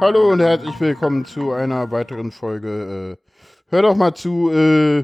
Hallo und herzlich willkommen zu einer weiteren Folge. Äh, hör doch mal zu, äh,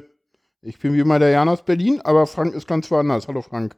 ich bin wie immer der Jan aus Berlin, aber Frank ist ganz woanders. Hallo Frank.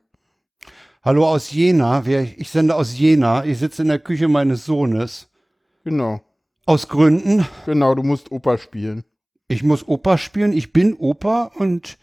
Hallo aus Jena. Ich sende aus Jena. Ich sitze in der Küche meines Sohnes. Genau. Aus Gründen. Genau, du musst Opa spielen. Ich muss Opa spielen. Ich bin Opa und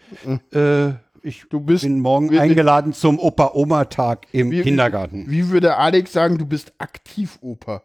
äh, ich Du bist- bin morgen eingeladen zum Opa-Oma-Tag im Wie- Kindergarten. Wie würde Alex sagen, du bist aktiv Opa?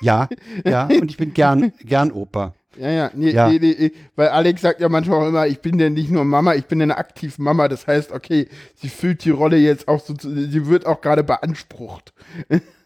Ja, ja. Und ich bin gern, gern Opa. Ja, ja, nee, Ja. Nee, nee, weil Alex sagt ja manchmal auch immer, ich bin denn nicht nur Mama, ich bin eine aktiv Mama. Das heißt, okay, sie füllt die Rolle jetzt auch so, sie wird auch gerade beansprucht.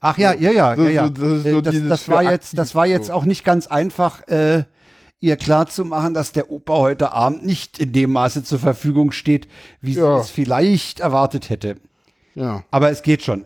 Ach ja, ja, ja, So- ja, ja. so- so Äh, das, das war jetzt, das war jetzt auch nicht ganz einfach, äh, ihr klar zu machen, dass der Opa heute Abend nicht in dem Maße zur Verfügung steht, wie Ja. sie es vielleicht erwartet hätte. Ja, Aber es geht schon.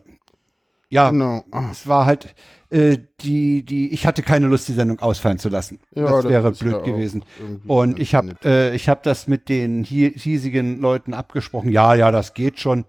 Ja, genau. Es war halt äh, die, die, ich hatte keine Lust, die Sendung ausfallen zu lassen. Ja, das das wäre blöd gewesen. Und ich habe äh, ich habe das mit den hiesigen Leuten abgesprochen. Ja, ja, das geht schon.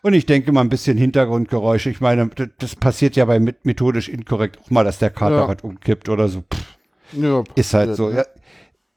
Und ich denke mal ein bisschen Hintergrundgeräusche. Ich meine, das, passiert ja bei methodisch inkorrekt auch mal, dass der Kater Ja. was umkippt oder so. Ja, ist halt so. Ja,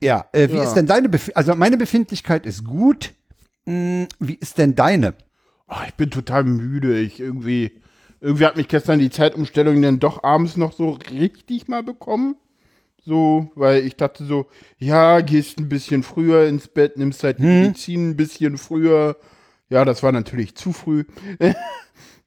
ja äh, wie ist denn deine Bef Also meine Befindlichkeit ist gut. Hm, wie ist denn deine? Ah, ich bin total müde. Ich irgendwie, irgendwie hat mich gestern die Zeitumstellung dann doch abends noch so richtig mal bekommen. So, weil ich dachte so, ja, gehst ein bisschen früher ins Bett, nimmst halt die Medizin ein bisschen früher. Ja, das war natürlich zu früh.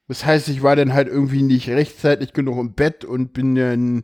Das heißt, ich war dann halt irgendwie nicht rechtzeitig genug im Bett und bin dann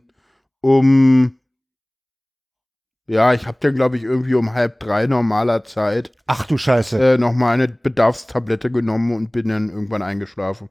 um, ja, ich habe dann glaube ich irgendwie um halb drei normaler Zeit Ach du Scheiße. äh, nochmal eine Bedarfstablette genommen und bin dann irgendwann eingeschlafen.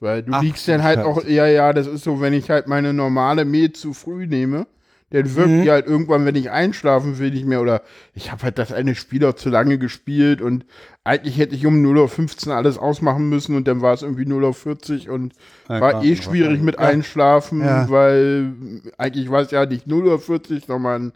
Weil du Ach, liegst dann halt auch, ja, ja, das ist so, wenn ich halt meine normale Med zu früh nehme, dann wirkt Mhm. die halt irgendwann, wenn ich einschlafen will, nicht mehr. Oder ich habe halt das eine Spiel auch zu lange gespielt und eigentlich hätte ich um 0.15 Uhr alles ausmachen müssen und dann war es irgendwie 0.40 Uhr und Ja, war klar. eh schwierig mit Ja. Einschlafen, Ja. weil eigentlich war es ja nicht 0.40 Uhr, sondern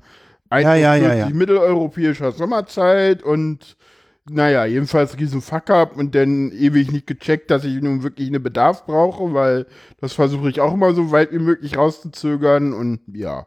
Ja, ja, ja, mitteleuropäischer Sommerzeit und naja, jedenfalls riesen Fuck-up und dann ewig nicht gecheckt, dass ich nun wirklich eine Bedarf brauche, weil das versuche ich auch immer so weit wie möglich rauszuzögern und ja,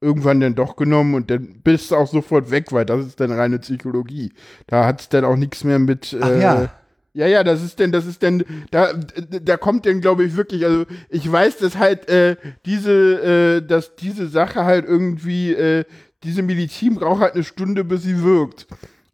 irgendwann dann doch genommen und dann bist du auch sofort weg, weil das ist dann reine Psychologie. Da hat es dann auch nichts mehr mit Ach äh, ja. ja, ja, das ist denn, das ist denn, da, da kommt denn, glaube ich, wirklich, also ich weiß, dass halt äh, diese, äh, dass diese Sache halt irgendwie, äh, diese Medizin braucht halt eine Stunde, bis sie wirkt.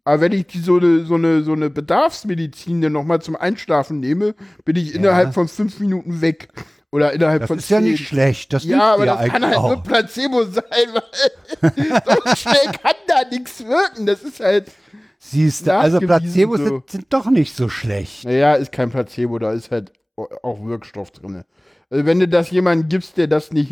Aber wenn ich die so eine, so eine, so eine Bedarfsmedizin dann nochmal zum Einschlafen nehme, bin ich innerhalb von fünf Minuten weg. Oder innerhalb Das von ist ja zehn. nicht schlecht. Das Ja, aber das kann halt nur auch. Placebo sein, weil so schnell kann da nichts wirken. Das ist halt, Siehst du, also Placebos so. sind, sind doch nicht so schlecht. Naja, ist kein Placebo, da ist halt auch Wirkstoff drin. Also wenn du das jemandem gibst, der das nicht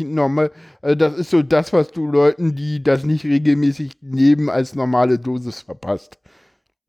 normal, also das ist so das, was du Leuten, die das nicht regelmäßig nehmen, als normale Dosis verpasst.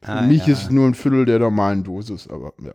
Für Ah, mich ja. ist es nur ein Viertel der normalen Dosis, aber ja.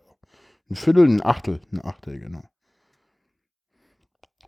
Ein Viertel, ein Achtel, ein Achtel, genau.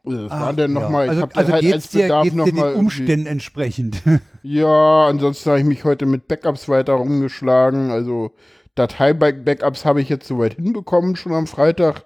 Das war Ach, dann ja. nochmal, ich also, hab also halt als Bedarf nochmal den Umständen entsprechend. Ja, ansonsten habe ich mich heute mit Backups weiter rumgeschlagen. Also Datei-Backups habe ich jetzt soweit hinbekommen, schon am Freitag.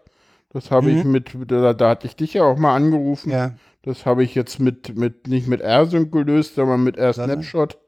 Das habe ich mit, da, da hatte ich dich ja auch mal angerufen. Mhm. ja. Das habe ich jetzt mit, mit nicht mit AirSync gelöst, sondern mit AirSnapshot,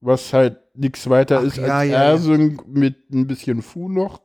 was halt nichts weiter Ach, ist ja, als ja. AirSync mit ein bisschen Fu noch.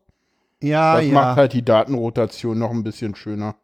Ja, Das ja. macht halt die Datenrotation noch ein bisschen schöner.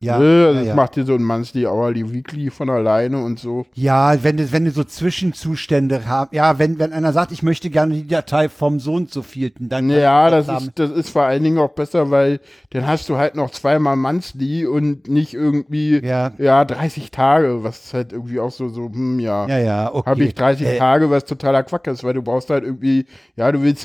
Ja, Ne? also ja, ja. macht dir so ein Monthly, Hourly, Weekly von alleine und so. ja, wenn du, wenn du so Zwischenzustände hast, ja, wenn, wenn einer sagt, ich möchte gerne die Datei vom Sohn zu vierten, dann Ja, das haben. ist, das ist vor allen Dingen auch besser, weil dann hast du halt noch zweimal Monthly und nicht irgendwie, Ja. ja, 30 Tage, was halt irgendwie auch so, so, hm, ja. ja, ja, okay. Habe ich 30 Äh, Tage, was totaler Quack ist, weil du brauchst halt irgendwie, ja, du willst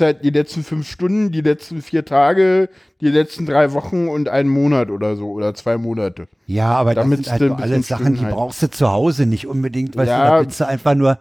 halt die letzten fünf Stunden, die letzten vier Tage, die letzten drei Wochen und einen Monat oder so oder zwei Monate. Ja, aber das Damit sind halt so alle Sachen, die brauchst du zu Hause nicht unbedingt, weißt Ja. du, da willst du einfach nur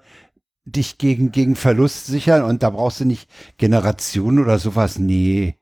dich gegen, gegen Verlust sichern und da brauchst du nicht Generation oder sowas. Nee.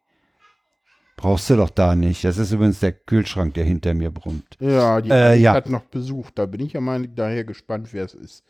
Brauchst du doch da nicht. Das ist übrigens der Kühlschrank, der hinter mir brummt. Ja, die Äh, ja. hat noch Besuch. Da bin ich ja mal daher gespannt, wer es ist.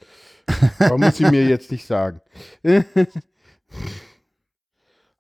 Aber muss sie mir jetzt nicht sagen.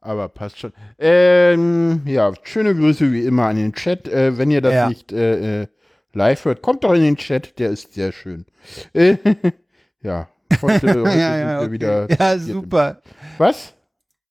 Aber passt schon. Ähm, ja, schöne Grüße wie immer an den Chat. Äh, wenn ihr das Ja. nicht äh, äh, live hört, kommt doch in den Chat, der ist sehr schön. Äh, ja, heute, heute ja, sind ja, wir okay. wieder. ja, super. Was?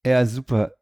Ja, super.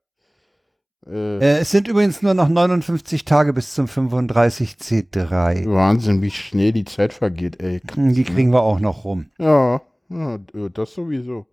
Äh, Äh, es sind übrigens nur noch 59 Tage bis zum 35C3. Wahnsinn, wie schnell die Zeit vergeht, ey. Die kriegen wir auch noch rum. Ja, ja das sowieso.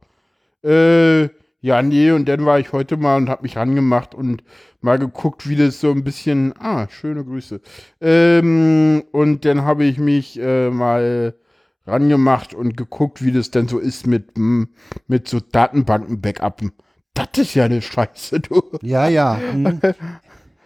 Äh, ja, nee, und dann war ich heute mal und hab mich rangemacht und mal geguckt, wie das so ein bisschen. Ah, schöne Grüße. Ähm, und dann habe ich mich äh, mal rangemacht und geguckt, wie das denn so ist mit, hm, mit so Datenbanken-Backuppen. Das ist ja eine Scheiße, du. Ja, ja. hm.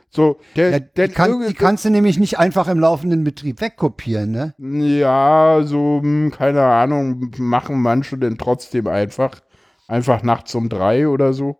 So, der, ja der die, kann, die kannst du nämlich nicht einfach im laufenden Betrieb wegkopieren, ne? Ja, so, hm, keine Ahnung, machen manche denn trotzdem einfach. Einfach nachts um drei oder so.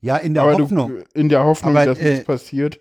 Ja, in der Aber Hoffnung. Du, in der Hoffnung, Aber, dass äh, nichts passiert.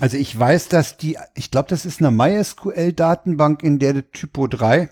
Also ich weiß, dass die, ich glaube, das ist eine MySQL-Datenbank, in der der Typo 3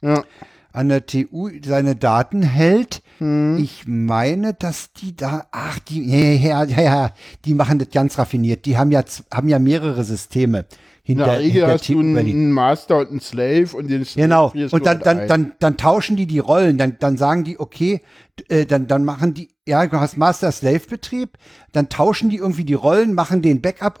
Ja. an der TU seine Daten hält. Hm. Ich meine, dass die da, ach, die, ja, ja, ja, die machen das ganz raffiniert. Die haben ja, haben ja mehrere Systeme hinter, der Regel hinter hast du TU einen, einen Master und einen Slave und den Slave Genau. Und du dann, dann, dann, dann tauschen die die Rollen. Dann, dann sagen die, okay, äh, dann, dann machen die, ja, du hast Master-Slave-Betrieb. Dann tauschen die irgendwie die Rollen, machen den Backup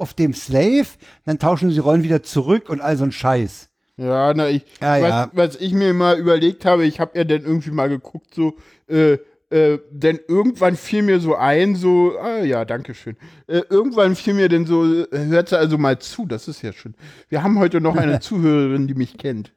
auf dem Slave. Dann tauschen sie die Rollen wieder zurück und all so ein Scheiß. Ja, na, ich, Ja, was, ja. was ich mir mal überlegt habe, ich habe ja dann irgendwie mal geguckt, so, äh, äh, denn irgendwann fiel mir so ein, so, ah ja, danke schön. Äh, irgendwann fiel mir denn so, hört sie also mal zu, das ist ja schön. Wir haben heute noch eine Zuhörerin, die mich kennt.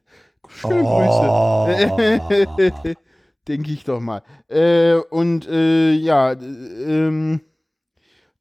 Schöne Oh. Grüße. Denke ich doch mal. Äh, und äh, ja, äh, ähm,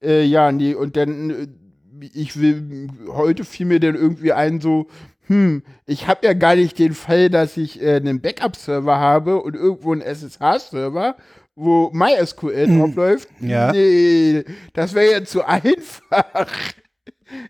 äh, ja, nee, und dann, ich will, heute fiel mir dann irgendwie ein, so, hm, ich habe ja gar nicht den Fall, dass ich äh, einen Backup-Server habe und irgendwo einen SSH-Server, wo MySQL drauf läuft. Ja. Nee, das wäre ja zu einfach.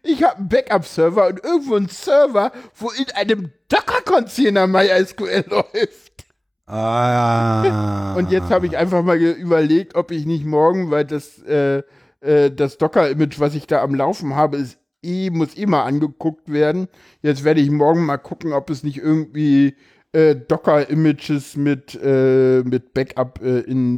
Ich habe einen Backup-Server und irgendwo einen Server, wo in einem Docker-Container MySQL läuft. Ah. Und jetzt habe ich einfach mal überlegt, ob ich nicht morgen, weil das, äh, äh, das Docker-Image, was ich da am Laufen habe, ist eh, muss eh mal angeguckt werden. Jetzt werde ich morgen mal gucken, ob es nicht irgendwie äh, Docker-Images mit, äh, mit Backup äh, innen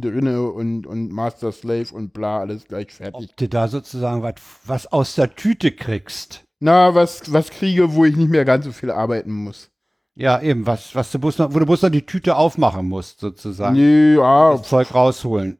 drinne und, und Master Slave und bla, alles gleich fertig. Ob du da sozusagen was, was aus der Tüte kriegst. Na, was, was kriege, wo ich nicht mehr ganz so viel arbeiten muss. Ja, eben, was, was du bloß noch, wo du bloß noch die Tüte aufmachen musst, sozusagen. Nee, ja, Das Zeug rausholen.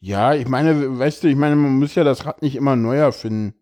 Ja, ich meine, weißt du, ich meine, man muss ja das Rad nicht immer neu erfinden.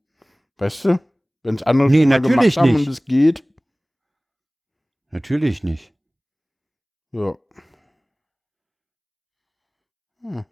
Weißt du? Wenn es andere Nee, schon mal gemacht haben nicht. und es geht. Natürlich nicht. Ja. Hm.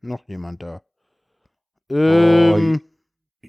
Noch jemand da. Ähm,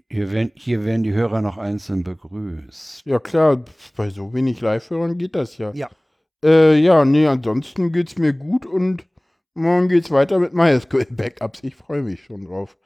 Hier werden, hier werden die Hörer noch einzeln begrüßt. ja klar, bei so wenig Live-Hörern geht das ja. Ja. Äh, ja, nee, ansonsten geht's mir gut und morgen geht's weiter mit MySQL-Backups. Ich freue mich schon drauf.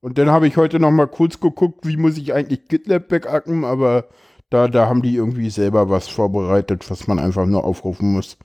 Und dann habe ich heute noch mal kurz geguckt, wie muss ich eigentlich GitLab backuppen, aber da, da haben die irgendwie selber was vorbereitet, was man einfach nur aufrufen muss.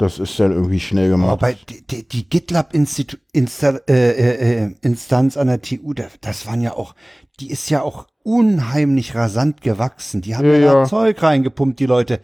Das ist dann irgendwie schnell gemacht. Aber die, die, die GitLab-Instanz äh, äh, äh, an der TU, da- das waren ja auch, die ist ja auch unheimlich rasant gewachsen. Die haben Ja, ja. Zeug reingepumpt, die Leute.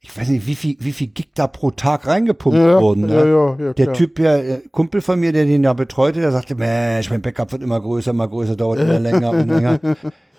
Ich weiß nicht, wie viel, wie viel Gig da pro Tag reingepumpt ja, wurden. Ne? Der. Typ, ja, äh, Kumpel von mir, der den da betreute, der sagte, Mensch, mein Backup wird immer größer, immer größer, dauert immer länger und länger.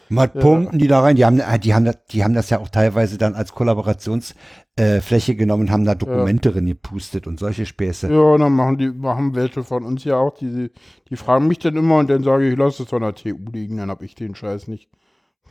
Mal pumpen die da rein. Die haben, äh, die haben, das, die haben das ja auch teilweise dann als Kollaborationsfläche äh, genommen und haben da Dokumente drin gepustet und solche Späße. Ja, dann machen die, machen welche von uns ja auch, die, die fragen mich dann immer und dann sage ich, lass es an der TU liegen, dann habe ich den Scheiß nicht.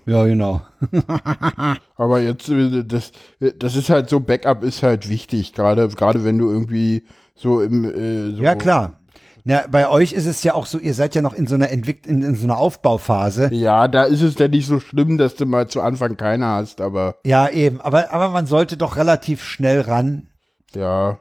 Ja, genau. Aber jetzt, äh, das, das ist halt so, Backup ist halt wichtig, gerade, gerade wenn du irgendwie so im, äh, so Ja, klar. Na, bei euch ist es ja auch so, ihr seid ja noch in so einer Entwick in, in so einer Aufbauphase. Ja, da ist es ja nicht so schlimm, dass du mal zu Anfang keine hast, aber Ja, eben. Aber, aber man sollte doch relativ schnell ran. ja,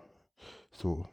so.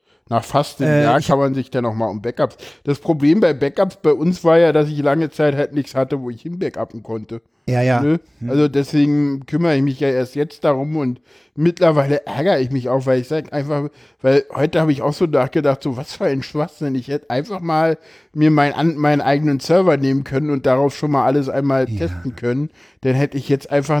Nach fast einem Äh, Jahr kann man sich dann noch mal um Backups. Das Problem bei Backups bei uns war ja, dass ich lange Zeit halt nichts hatte, wo ich hin backuppen konnte. Ja, ja. Ne? Also deswegen kümmere ich mich ja erst jetzt darum und mittlerweile ärgere ich mich auch, weil ich sage einfach, weil heute habe ich auch so nachgedacht, so was für ein Schwachsinn. Ich hätte einfach mal mir mein, meinen eigenen Server nehmen können und darauf schon mal alles einmal testen können. Dann hätte ich jetzt einfach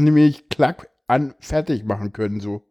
nämlich klack an, fertig machen können, so.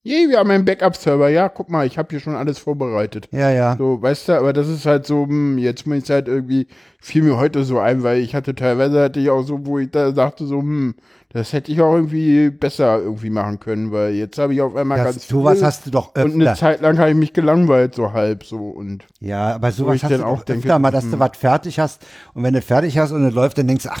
Je, wir haben einen Backup-Server, ja, guck mal, ich habe hier schon alles vorbereitet. Ja, ja. So, weißt du, aber das ist halt so, hm, jetzt muss ich halt irgendwie, fiel mir heute so ein, weil ich hatte teilweise hatte ich auch so, wo ich da dachte so, hm, das hätte ich auch irgendwie besser irgendwie machen können, weil jetzt habe ich auf einmal Das, ganz sowas viel hast du doch und eine öfter. Zeit lang habe ich mich gelangweilt, so halb so und Ja, aber sowas hast dann du auch auch denke, öfter mal, dass hm. du was fertig hast und wenn du fertig hast und es läuft, dann denkst du, ach,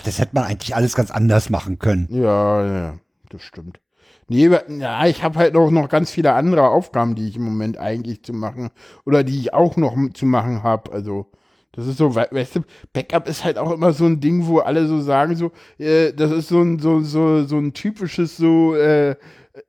das hätte man eigentlich alles ganz anders machen können. ja, ja, das stimmt. Nee, ja, ich habe halt noch, noch ganz viele andere Aufgaben, die ich im Moment eigentlich zu machen oder die ich auch noch zu machen habe. Also, das ist so, we- weißt du, Backup ist halt auch immer so ein Ding, wo alle so sagen, so, äh, das ist so ein, so, so, so ein typisches, so, äh,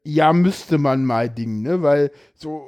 ja, müsste man mal Ding, ne? Weil so,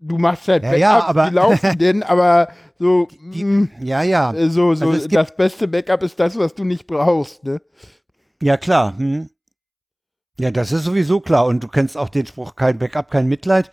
du machst halt Ja, Backup, ja, aber- die laufen denn, aber so, Die- mh, Ja, ja. äh, so, so Also das beste Backup ist das, was du nicht brauchst, ne? Ja, klar. Hm. Ja, das ist sowieso klar. Und du kennst auch den Spruch, kein Backup, kein Mitleid.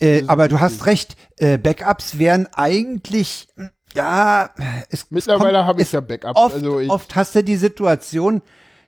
Äh, aber du hast recht. Äh, Backups wären eigentlich, hm, ja, es Mittlerweile habe ich ja Backups. Oft, also ich, oft hast du die Situation,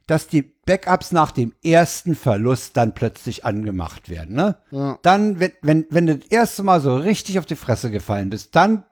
dass die Backups nach dem ersten Verlust dann plötzlich angemacht werden. Ne? Ja. Dann, wenn, wenn, wenn du das erste Mal so richtig auf die Fresse gefallen bist, dann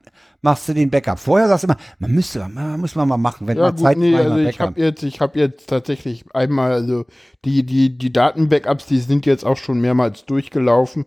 machst du den Backup. Vorher sagst du immer, man müsste, man muss man mal machen, wenn Ja, man gut, Zeit nee, also ich habe jetzt, ich habe jetzt tatsächlich einmal, also die, die, die Datenbackups, die sind jetzt auch schon mehrmals durchgelaufen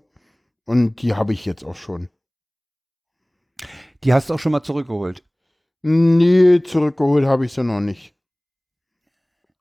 und die habe ich jetzt auch schon. Die hast du auch schon mal zurückgeholt. Nee, zurückgeholt habe ich sie noch nicht.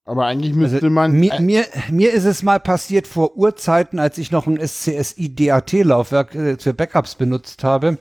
Aber eigentlich müsste Also, man. mir, äh, mir, mir ist es mal passiert vor Urzeiten, als ich noch ein SCSI DAT-Laufwerk äh, für Backups benutzt habe.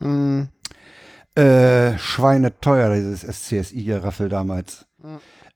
mh, Äh, schweineteuer, dieses SCSI-Geraffel damals.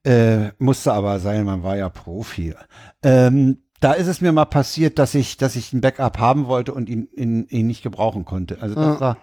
Äh, musste aber sein, man war ja Profi. Ähm, da ist es mir mal passiert, dass ich, dass ich ein Backup haben wollte und ihn, ihn, ihn nicht gebrauchen konnte. Also das Ja. war,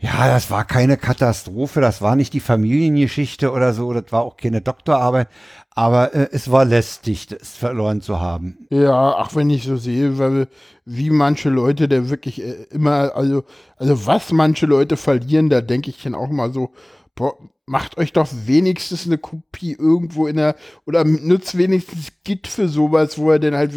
ja, das war keine Katastrophe, das war nicht die Familiengeschichte oder so, das war auch keine Doktorarbeit, aber äh, es war lästig, das verloren zu haben. Ja, ach, wenn ich so sehe, weil wie manche Leute der wirklich äh, immer, also, also was manche Leute verlieren, da denke ich dann auch mal so, boah, macht euch doch wenigstens eine Kopie irgendwo in der, oder nutzt wenigstens Git für sowas, wo er dann halt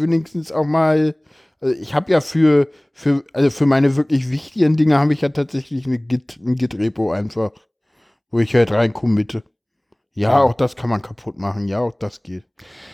wenigstens auch mal, also ich habe ja für, für, also für meine wirklich wichtigen Dinge habe ich ja tatsächlich eine Git, ein Git-Repo einfach, wo ich halt rein committe. Ja, auch das kann man kaputt machen, ja, auch das geht.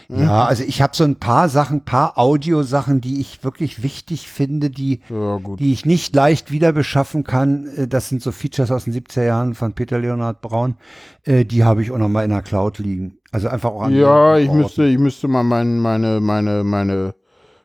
Ja, also ich habe so ein paar Sachen, paar Audiosachen, die ich wirklich wichtig finde, die Ja, die ich nicht leicht wieder beschaffen kann. Äh, Das sind so Features aus den 70er Jahren von Peter Leonhard Braun. Äh, Die habe ich auch noch mal in der Cloud liegen. Also einfach auch an Ja, ich müsste, ich müsste mal mein, meine, meine, meine,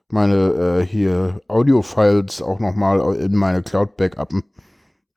meine äh, hier Audio-Files auch noch mal in meine Cloud backuppen.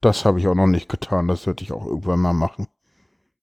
Das habe ich auch noch nicht getan. Das sollte ich auch irgendwann mal machen.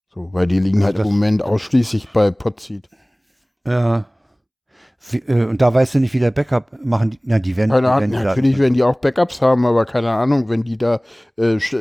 So, weil die liegen halt im Moment ausschließlich bei Podseed. Ja. Wie, äh, und da weißt du nicht, wie der Backup machen. Die, na, die werden, Keine Ahnung, werden natürlich werden die auch Backups haben, aber keine Ahnung, wenn die da, äh, sch-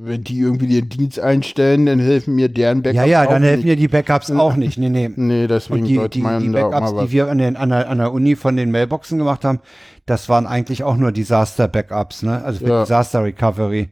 wenn die irgendwie den Dienst einstellen, dann helfen mir deren Backups ja, ja, auch dann helfen nicht. dir die Backups auch nicht. Nee, nee. Nee, deswegen Und die, sollte die, man die Backups, die wir an, den, an, der, an der Uni von den Mailboxen gemacht haben, das waren eigentlich auch nur Disaster-Backups, ne? Also für Ja. Disaster-Recovery.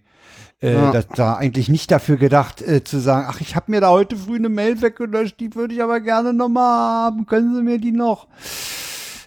Äh, Ja. Das war eigentlich nicht dafür gedacht, äh, zu sagen, ach, ich habe mir da heute früh eine Mail weggelöscht, die würde ich aber gerne nochmal haben. Können Sie mir die noch?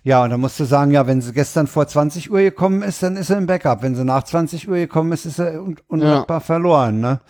Ja, und dann musst du sagen, ja, wenn sie gestern vor 20 Uhr gekommen ist, dann ist sie im Backup. Wenn sie nach 20 Uhr gekommen ist, ist sie un unrettbar verloren, ne?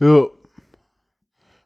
Ja.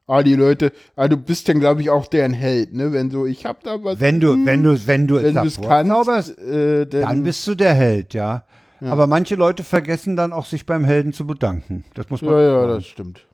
Ah, die Leute, ah, du bist dann, glaube ich, auch deren Held, ne? Wenn so, ich hab da was. Wenn du, wenn du, wenn du wenn du es kannst, äh, Dann bist du der Held, ja. Aber manche Leute vergessen dann auch, sich beim Helden zu bedanken. Das muss man. Ja, ja, das stimmt.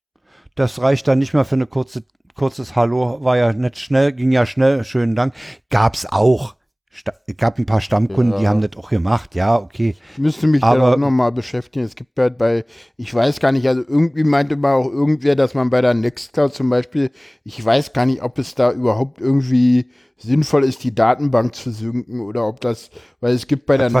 das reicht dann nicht mal für eine kurze, kurzes Hallo. War ja nicht schnell, ging ja schnell. Schönen Dank. Gab's auch. Sta gab ein paar Stammkunden, die Ja. haben das auch gemacht. Ja, okay. Ich müsste mich Aber- da auch nochmal beschäftigen. Es gibt halt bei, ich weiß gar nicht, also irgendwie meinte mal auch irgendwer, dass man bei der Nextcloud zum Beispiel, ich weiß gar nicht, ob es da überhaupt irgendwie sinnvoll ist, die Datenbank zu synken oder ob das, weil es gibt bei Das der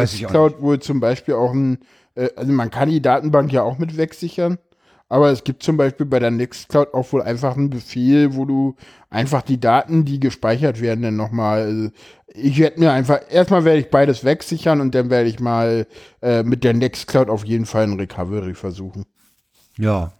Nextcloud wohl zum Beispiel auch ein, äh, also man kann die Datenbank ja auch mit wegsichern, aber es gibt zum Beispiel bei der Nextcloud auch wohl einfach einen Befehl, wo du einfach die Daten, die gespeichert werden, dann nochmal, also ich werde mir einfach, erstmal werde ich beides wegsichern und dann werde ich mal äh, mit der Nextcloud auf jeden Fall ein Recovery versuchen. Ja.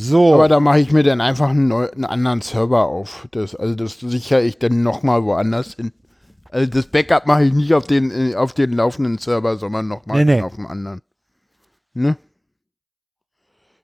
So. Aber da mache ich mir dann einfach einen, neu, einen anderen Server auf. Das, also das sichere ich dann nochmal woanders hin. Also das Backup mache ich nicht auf den, äh, auf den laufenden Server, sondern nochmal Nee, nee. auf dem anderen. Ne?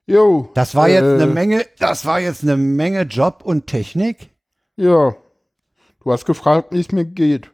Jo. das war jetzt äh, eine Menge, das war jetzt eine Menge Job und Technik. Ja. Du hast gefragt, wie es mir geht.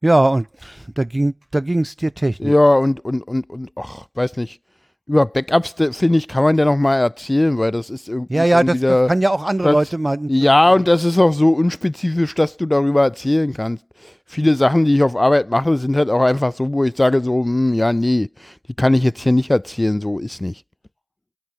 Ja, und da ging, da ging es dir Technik. Ja, und, und, und, und, ach, weiß nicht. Über Backups, finde ich, kann man ja noch mal erzählen, weil das ist irgendwie. Ja, ja, das wieder, kann ja auch andere das- Leute mal. Ja, und das ist auch so unspezifisch, dass du darüber erzählen kannst. Viele Sachen, die ich auf Arbeit mache, sind halt auch einfach so, wo ich sage so, hm, ja, nee, die kann ich jetzt hier nicht erzählen, so ist nicht.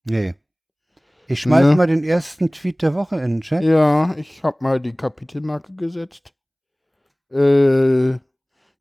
Nee. Ich schmeiß Ne? mal den ersten Tweet der Woche in den Chat. Ja, ich habe mal die Kapitelmarke gesetzt. Äh,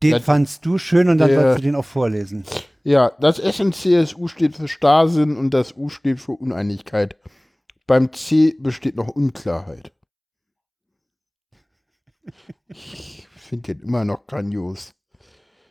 Den fandst du schön und dann der- sollst du den auch vorlesen. Ja, das S in CSU steht für Starrsinn und das U steht für Uneinigkeit. Beim C besteht noch Unklarheit. Ich finde den immer noch grandios.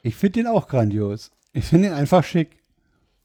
Ich finde den auch grandios. Ich finde ihn einfach schick.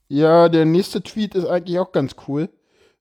Ja, der nächste Tweet ist eigentlich auch ganz cool.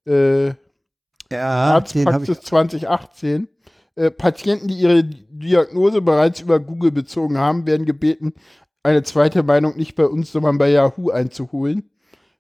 Äh, Ja, den. Arztpraxis 2018. Äh, Patienten, die ihre Diagnose bereits über Google bezogen haben, werden gebeten, eine zweite Meinung nicht bei uns, sondern bei Yahoo einzuholen.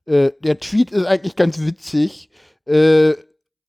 Äh, der Tweet ist eigentlich ganz witzig. Äh,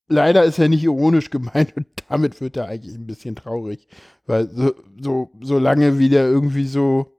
leider ist er nicht ironisch gemeint und damit wird er eigentlich ein bisschen traurig. Weil so, so, so lange wie der irgendwie so,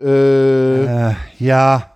äh, Äh, ja,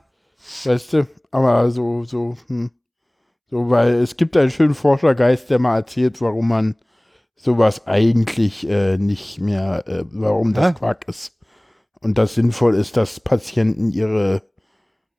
Weißt du? Aber so, so, hm. So, weil es gibt einen schönen Forschergeist, der mal erzählt, warum man sowas eigentlich äh, nicht mehr, äh, warum das Ja. Quark ist. Und das sinnvoll ist, dass Patienten ihre,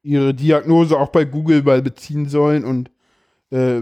ihre Diagnose auch bei Google mal beziehen sollen und äh,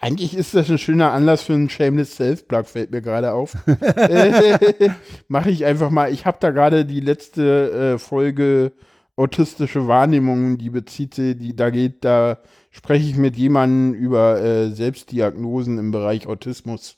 eigentlich ist das ein schöner Anlass für einen Shameless Self-Plug, fällt mir gerade auf. Mache ich einfach mal. Ich habe da gerade die letzte äh, Folge autistische Wahrnehmung, die bezieht sie, die da geht, da spreche ich mit jemandem über äh, Selbstdiagnosen im Bereich Autismus.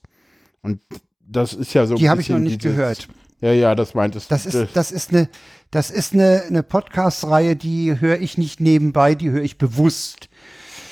Und das ist ja so. ein die habe ich noch nicht gehört. Ja, ja, das meintest Das du. ist, das ist eine, das ist eine, eine Podcast-Reihe, die höre ich nicht nebenbei, die höre ich bewusst.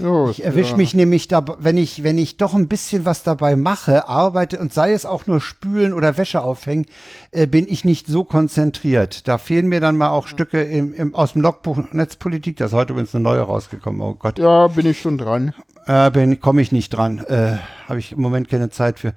Oh, Ich erwische ja. mich nämlich da, wenn ich, wenn ich doch ein bisschen was dabei mache, arbeite und sei es auch nur spülen oder Wäsche aufhängen, äh, bin ich nicht so konzentriert. Da fehlen mir dann mal auch Stücke im, im, aus dem Logbuch Netzpolitik. Da ist heute übrigens eine neue rausgekommen. Oh Gott, Ja, bin ich schon dran. äh, bin komme ich nicht dran. Äh, Habe ich im Moment keine Zeit für.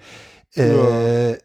Äh, ja,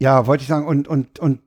wollte ich sagen und und und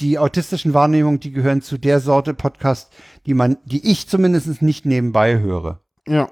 die autistischen Wahrnehmungen, die gehören zu der Sorte Podcast, die man, die ich zumindest nicht nebenbei höre. Ja.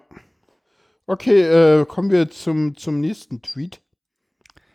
Okay, äh, kommen wir zum, zum nächsten Tweet.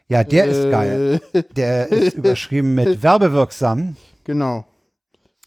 Ja, der äh, ist geil. Der ist überschrieben mit werbewirksam. Genau.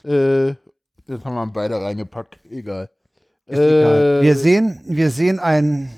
Äh, das haben wir beide reingepackt. Egal. Ist egal. Äh, Wir sehen, wir sehen einen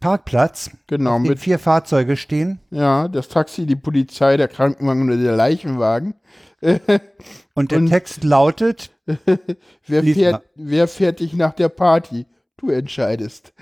Parkplatz, Genau, mit, vier Fahrzeuge stehen ja, das Taxi, die Polizei, der Krankenwagen und der Leichenwagen. und der Und- Text lautet, Wer fährt, wer fährt dich nach der Party? Du entscheidest.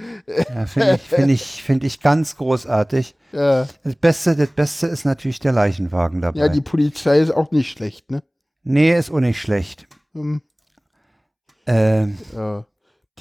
ja, finde ich, finde ich, finde ich ganz großartig. Ja, Das Beste, das Beste ist natürlich der Leichenwagen dabei. ja, die Polizei ist auch nicht schlecht, ne? nee, ist auch nicht schlecht. Ähm, Ähm, ja.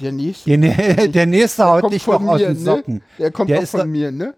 Der nächste, der, der nächste haut kommt dich noch aus mir, den ne? Socken. der kommt der auch von mir, ne?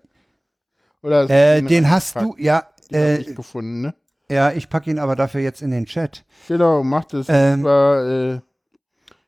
Oder Äh, du den hast du, angepackt? ja, Den äh, ich gefunden, ne? ja, ich packe ihn aber dafür jetzt in den Chat. Genau, macht es. Ähm, das war, äh,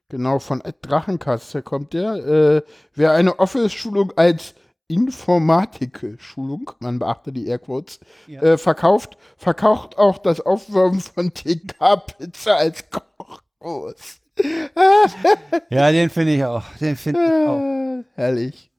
genau, von Ed Drachenkastel kommt der. Äh, wer eine Office-Schulung als Informatik-Schulung, man beachte die Airquotes, Ja. äh, verkauft, verkauft auch das Aufwärmen von TK-Pizza als Kochkurs. Ja, den finde ich auch. Den finde ich auch. Herrlich.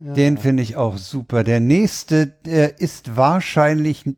Den finde ich auch super. Der nächste, der ist wahrscheinlich ein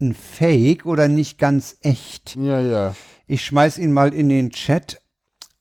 ein Fake oder nicht ganz echt. Ja, ja. Ich schmeiß ihn mal in den Chat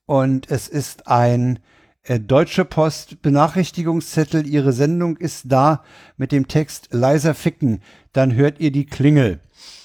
und es ist ein äh, Deutsche Post Benachrichtigungszettel. Ihre Sendung ist da mit dem Text leiser ficken. Dann hört ihr die Klingel.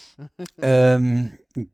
ähm,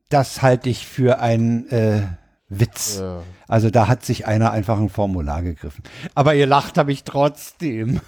das halte ich für einen äh, Witz. ja. Also da hat sich einer einfach ein Formular gegriffen. Aber ihr lacht habe ich trotzdem.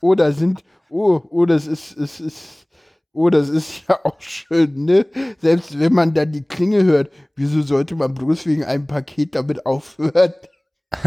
Oh, da sind, oh, oh, das ist, es ist, oh, das ist ja auch schön, ne? Selbst wenn man dann die Klinge hört, wieso sollte man bloß wegen einem Paket damit aufhören?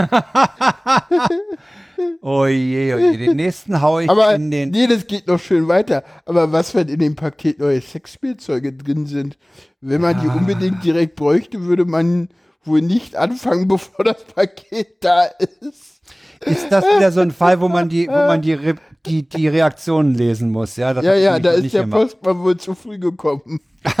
Oh je, oh je. Den nächsten hau ich Aber in den. nee, das geht noch schön weiter. Aber was, wenn in dem Paket neue Sexspielzeuge drin sind? Wenn man die Ja. unbedingt direkt bräuchte, würde man wohl nicht anfangen, bevor das Paket da ist. Ist das wieder so ein Fall, wo man die, wo man die, Re die, die Reaktionen lesen muss? Ja, Ja, ja, da ist der gemacht. Postmann wohl zu früh gekommen.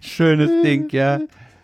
Schönes Ding, ja.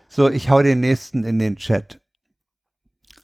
So, ich hau den nächsten in den Chat.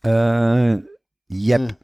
Äh, yep.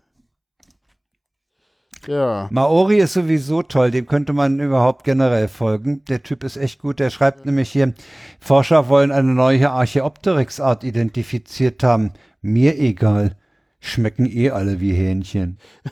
Ja. Maori ist sowieso toll, dem könnte man überhaupt generell folgen. Der Typ ist echt gut. Der schreibt nämlich hier, Forscher wollen eine neue Archaeopteryx-Art identifiziert haben. Mir egal. Schmecken eh alle wie Hähnchen.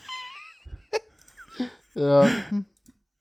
Ja.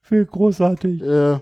Viel großartig. äh,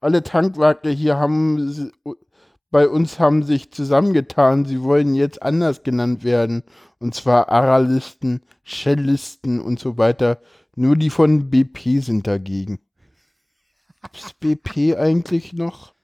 alle Tankwagner hier haben bei uns haben sich zusammengetan. Sie wollen jetzt anders genannt werden. Und zwar Aralisten, Shellisten und so weiter. Nur die von BP sind dagegen. Gibt's BP eigentlich noch?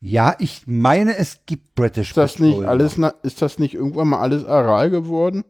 Ja, ich meine, es gibt British Ist das nicht Petroleum. alles, na- ist das nicht irgendwann mal alles Aral geworden?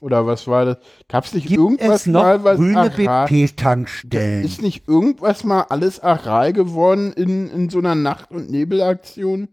Oder was war das? Gab es nicht Gibt irgendwas es noch mal, was grüne BP-Tankstellen? Ist nicht irgendwas mal alles Aral geworden in, in so einer Nacht- und Nebelaktion?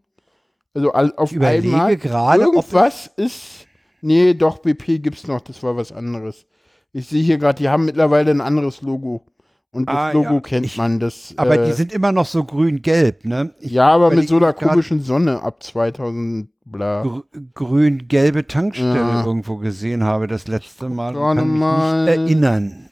Also auf Ich überlege einmal. gerade, ob- Irgendwas ist. Nee, doch, BP gibt's noch, das war was anderes. Ich sehe hier gerade, die haben mittlerweile ein anderes Logo. Und das Ah, Logo ja. kennt Ich- man. Das, Aber äh, die sind immer noch so grün-gelb, ne? Ich ja, aber mit so einer komischen Sonne ab 2000 bla. gr grün-gelbe Tankstelle Ja. irgendwo gesehen habe das letzte Mal. gerade kann mich mal. nicht erinnern.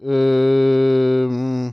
Ähm,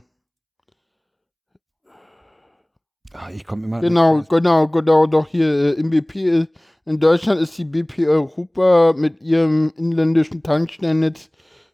Ah, ich komme immer. genau, genau, genau, doch hier äh, im BP, ist- in Deutschland ist die BP Europa mit ihrem inländischen Tankstellennetz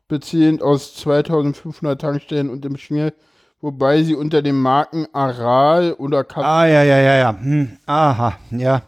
beziehend aus 2500 Tankstellen und im Schmier, wobei sie unter den Marken Aral oder Kap Ah, ja, ja, ja, ja. Hm. Aha, ja.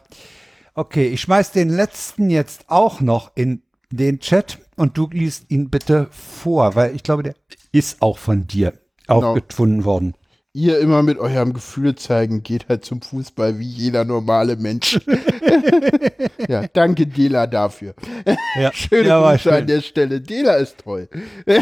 Okay, ich schmeiß den letzten jetzt auch noch in den Chat und du liest ihn bitte vor, weil ich glaube, der ist auch von dir Genau. aufgefunden worden. Ihr immer mit eurem Gefühl zeigen, geht halt zum Fußball wie jeder normale Mensch. ja, danke Dela dafür. Ja, Schöne ja, Grüße an schön. der Stelle. Dela ist toll.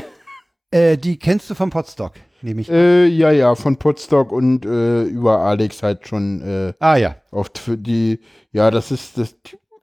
Äh, die kennst du vom Potstock, nehme ich. Äh, ja, ja, von Potsdok und äh, über Alex halt schon äh, ah ja, oft für die, ja, das ist das,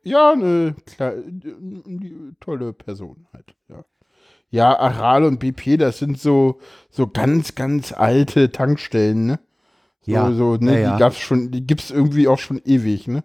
ja, eine eine tolle Person halt, ja. Ja, Aral und BP, das sind so, so ganz, ganz alte Tankstellen, ne? So, Ja, so, ne, ja, ja. die gab's schon, die gibt's irgendwie auch schon ewig, ne?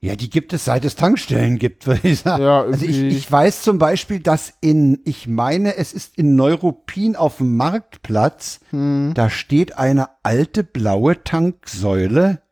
Ja, die gibt es seit es Tankstellen gibt, würde ich sagen. Ja, also ich, ich weiß zum Beispiel, dass in, ich meine, es ist in Neuruppin auf dem Marktplatz, Hm. da steht eine alte blaue Tanksäule,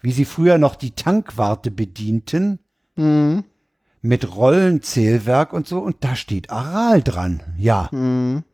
wie sie früher noch die Tankwarte bedienten, Hm. Mit Rollenzählwerk und so, und da steht Aral dran. Ja, Hm.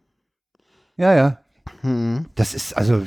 ja, ja. Hm. Das ist also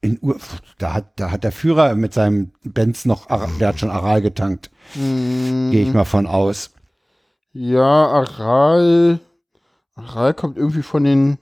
in Ur, da hat, da hat der Führer mit seinem Benz noch, Ara- der hat schon Aral getankt, Hm. gehe ich mal von aus. Ja, Aral. Aral kommt irgendwie von den.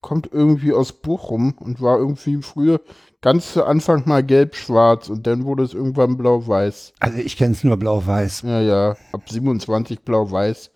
Kommt irgendwie aus Bochum und war irgendwie früher ganz zu Anfang mal gelb-schwarz und dann wurde es irgendwann blau-weiß. Also ich kenne es nur blau-weiß. Ja, ja, ab 27 blau-weiß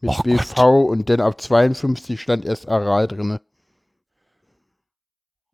mit Och BV und dann ab 52 stand erst Aral drinne.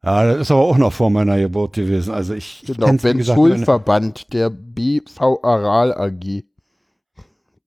Ja, das ist aber auch noch vor meiner Geburt gewesen. Also ich, ich Genau, Benzolverband, der BV Aral AG.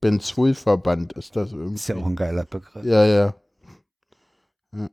Benzolverband ist das irgendwie. ist ja auch ein geiler Begriff. Ja, ja. Ja,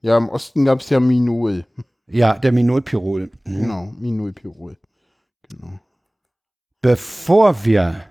ja im Osten gab es ja Minol. Ja, der Minolpirol. Mhm. Genau, Minolpirol. Genau. Bevor wir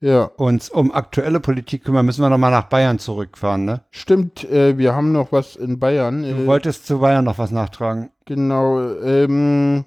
Ja, uns um aktuelle Politik kümmern, müssen wir nochmal nach Bayern zurückfahren, ne? stimmt, äh, wir haben noch was in Bayern. Du Äh, wolltest zu Bayern noch was nachtragen. genau, ähm,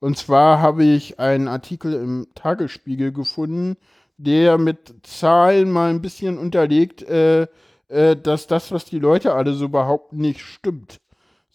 und zwar habe ich einen Artikel im Tagesspiegel gefunden, der mit Zahlen mal ein bisschen unterlegt, äh, äh, dass das, was die Leute alle so behaupten, nicht stimmt.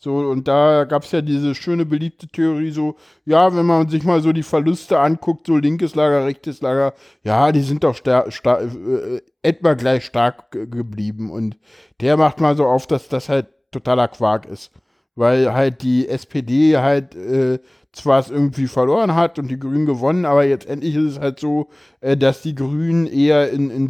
So, und da gab es ja diese schöne beliebte Theorie, so, ja, wenn man sich mal so die Verluste anguckt, so linkes Lager, rechtes Lager, ja, die sind doch äh, etwa gleich stark ge- geblieben. Und der macht mal so auf, dass das halt totaler Quark ist. Weil halt die SPD halt äh, zwar es irgendwie verloren hat und die Grünen gewonnen, aber jetzt endlich ist es halt so, äh, dass die Grünen eher in, in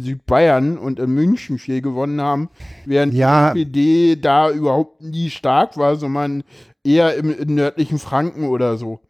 Südbayern und in München viel gewonnen haben, während Ja. die SPD da überhaupt nie stark war, sondern eher im, im nördlichen Franken oder so.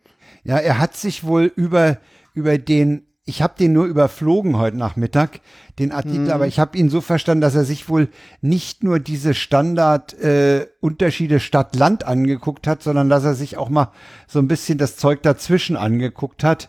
Ja, er hat sich wohl über, über den, ich habe den nur überflogen heute Nachmittag, den Artikel, aber ich habe ihn so verstanden, dass er sich wohl nicht nur diese Standard-Unterschiede äh, Stadt-Land angeguckt hat, sondern dass er sich auch mal so ein bisschen das Zeug dazwischen angeguckt hat.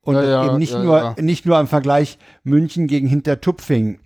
Und Ja, ja, eben nicht ja, nur, nicht nur am Vergleich München gegen Hintertupfing.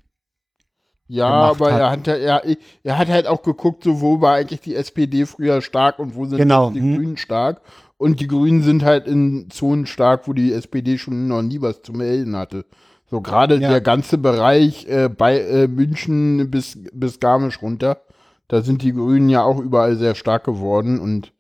Ja, aber hat. er hat, er, er hat halt auch geguckt, so wo war eigentlich die SPD früher stark und wo sind Genau, die hm. Grünen stark. Und die Grünen sind halt in Zonen stark, wo die SPD schon noch nie was zu melden hatte. So gerade Ja. der ganze Bereich äh, bei äh, München bis, bis Garmisch runter, da sind die Grünen ja auch überall sehr stark geworden und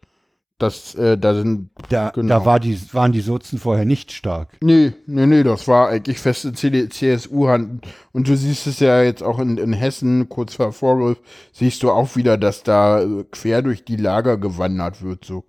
das, äh, da sind, Da, Genau. da war die, waren die Sozen vorher nicht stark. nee, nee, nee, das war eigentlich feste CSU-Hand. Und du siehst es ja jetzt auch in, in Hessen, kurz vor Vorgriff, siehst du auch wieder, dass da äh, quer durch die Lager gewandert wird, so.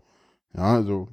Ja, also,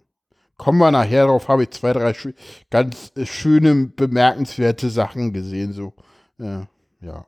kommen wir nachher drauf, habe ich zwei, drei schö- ganz äh, schöne, bemerkenswerte Sachen gesehen, so. Äh, ja.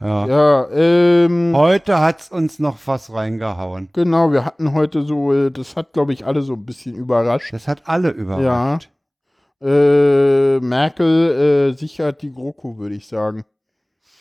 Ja. Ja, ähm, Heute hat's uns noch was reingehauen. genau, wir hatten heute so, äh, das hat, glaube ich, alle so ein bisschen überrascht. Das hat alle überrascht. Äh, Merkel äh, sichert die GroKo, würde ich sagen.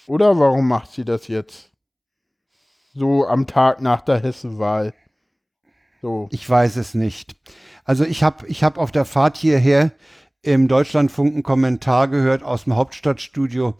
Oder warum macht sie das jetzt? So am Tag nach der Hesse-Wahl. So. Ich weiß es nicht. Also ich habe ich hab auf der Fahrt hierher im Deutschlandfunk einen Kommentar gehört aus dem Hauptstadtstudio,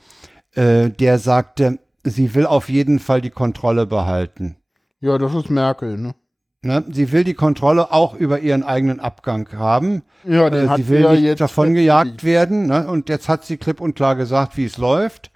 äh, der sagte, sie will auf jeden Fall die Kontrolle behalten. Ja, das ist Merkel, ne? Ne? Sie will die Kontrolle auch über ihren eigenen Abgang haben. Ja, den Äh, hat sie will ja nicht jetzt davon gejagt werden. Ne? Und jetzt hat sie klipp und klar gesagt, wie es läuft.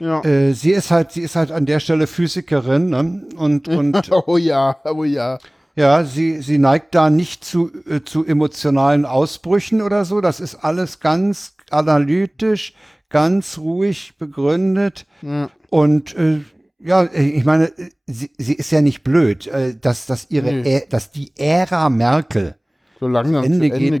Ja. Äh, sie ist halt, sie ist halt an der Stelle Physikerin ne? und und oh ja, oh ja. Ja, sie, sie neigt da nicht zu, äh, zu emotionalen Ausbrüchen oder so. Das ist alles ganz analytisch, ganz ruhig begründet. Ja. Und äh, ja, äh, ich meine, äh, sie, sie ist ja nicht blöd, äh, dass, dass ihre, Nee. Ä- dass die Ära Merkel So langsam Ende zu Ende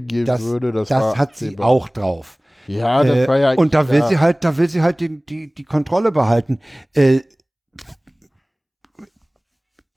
geht, gehen das, würde, das, das war hat sie absehbar. auch drauf. Ja, das Äh, war ja und da will klar. sie halt, da will sie halt die, die, die Kontrolle behalten. Äh,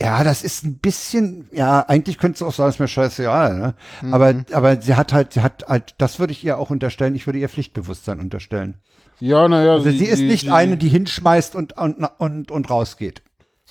ja, das ist ein bisschen, ja, eigentlich könnte es auch sagen, ist mir scheißegal, ne? Mhm. Aber, aber sie hat halt, sie hat halt, das würde ich ihr auch unterstellen, ich würde ihr Pflichtbewusstsein unterstellen. Ja, naja. Also sie, ist nicht eine, die hinschmeißt und, und, und, und rausgeht.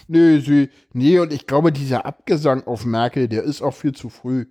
Nee, sie, nee, und ich glaube, dieser Abgesang auf Merkel, der ist auch viel zu früh.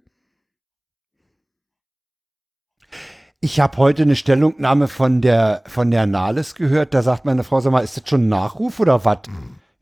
Ich habe heute eine Stellungnahme von der, von der Nahles gehört, da sagt meine Frau, sag mal, ist das schon ein Nachruf oder was?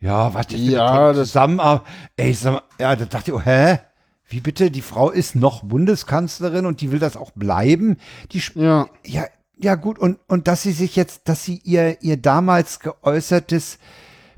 Ja, was jetzt Ja, das- zusammen, aber, ey, sag mal, ja, da dachte ich, oh, hä? Wie bitte? Die Frau ist noch Bundeskanzlerin und die will das auch bleiben? Die, Ja. ja, ja gut, und, und dass sie sich jetzt, dass sie ihr, ihr damals geäußertes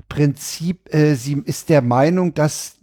Prinzip, äh, sie ist der Meinung, dass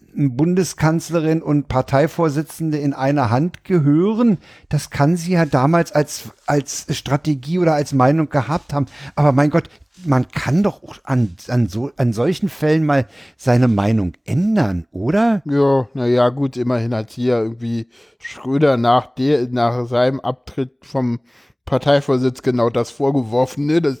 Bundeskanzlerin und Parteivorsitzende in einer Hand gehören. Das kann sie ja damals als, als Strategie oder als Meinung gehabt haben. Aber mein Gott, man kann doch auch an, an, so, an solchen Fällen mal seine Meinung ändern, oder? Ja, naja, gut, immerhin hat ja irgendwie Schröder nach, der, nach seinem Abtritt vom Parteivorsitz genau das vorgeworfen, ne, dass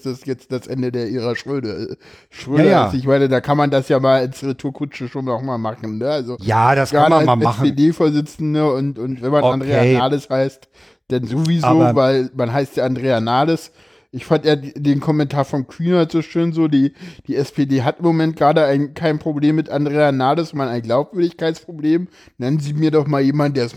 das jetzt das Ende der Ära Schröder, Schröder Ja, ja. ist. Ich meine, da kann man das ja mal als Retourkutsche schon auch mal machen, ne? Also, Ja, das kann man mal als machen. SPD-Vorsitzende und, und wenn man Okay. Andrea Nahles heißt, denn sowieso, Aber- weil man heißt ja Andrea Nahles. Ich fand ja den Kommentar von Kühnert so schön so, die, die SPD hat im Moment gerade ein, kein Problem mit Andrea Nahles, ein Glaubwürdigkeitsproblem. Nennen Sie mir doch mal jemanden, der es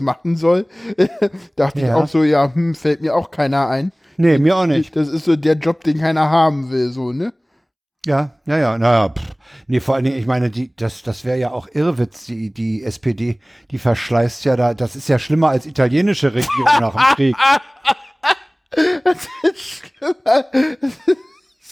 machen soll. Dachte ich Ja. auch so, ja, hm, fällt mir auch keiner ein. Nee, mir auch nicht. Das ist so der Job, den keiner haben will, so, ne? Ja, ja, ja, naja, pff. nee, vor allen Dingen, ich meine, die, das, das wäre ja auch Irrwitz, die, die SPD, die verschleißt ja da, das ist ja schlimmer als italienische Regierung nach dem Krieg.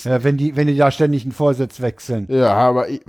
Ja, wenn die, wenn die da ständig einen Vorsitz wechseln. Ja, aber ich,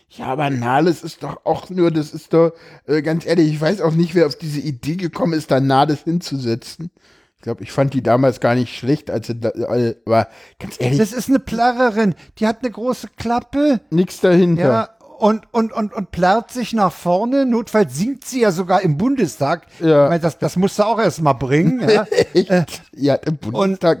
ja, aber Nahles ist doch auch nur, das ist doch, äh, ganz ehrlich, ich weiß auch nicht, wer auf diese Idee gekommen ist, da Nahles hinzusetzen. Ich glaube, ich fand die damals gar nicht schlecht, als sie da, äh, aber ganz ehrlich, Das ist eine Plarrerin, die hat eine große Klappe. nix dahinter. Ja, und, und, und, und plärrt sich nach vorne. Notfalls singt sie ja sogar im Bundestag. Ja. Meine, das, das musst du auch erst mal bringen. Ja, die hat im Bundestag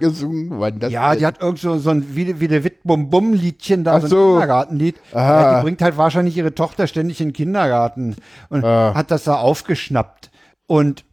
gesungen. Wann das ja die denn? hat irgend so, so ein wie, wie der Witt-Bum-Bum-Liedchen da, Ach so ein so. Kindergartenlied. Ja, die bringt halt wahrscheinlich ihre Tochter ständig in den Kindergarten und Ah. hat das da aufgeschnappt. Und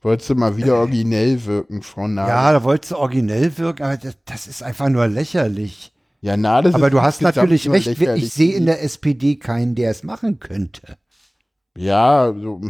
Wolltest du mal wieder originell wirken, Frau Nahles? ja, da wollte sie originell wirken, aber das, das ist einfach nur lächerlich. Ja Nahles Aber ist du hast natürlich recht, ich sehe in der SPD keinen, der es machen könnte. Ja, so.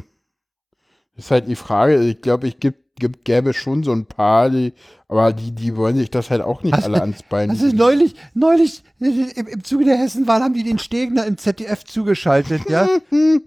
Ist halt die Frage. Ich glaube, ich gibt, gibt, gäbe schon so ein paar, die, aber die, die wollen sich das halt auch nicht Hast alle ans Bein. Also neulich, neulich im, im Zuge der Hessenwahl haben die den Stegner im ZDF zugeschaltet, ja.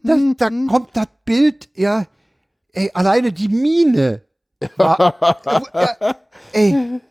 Da, da kommt das Bild, ja. Ey, alleine die Mine. War, ja, ey,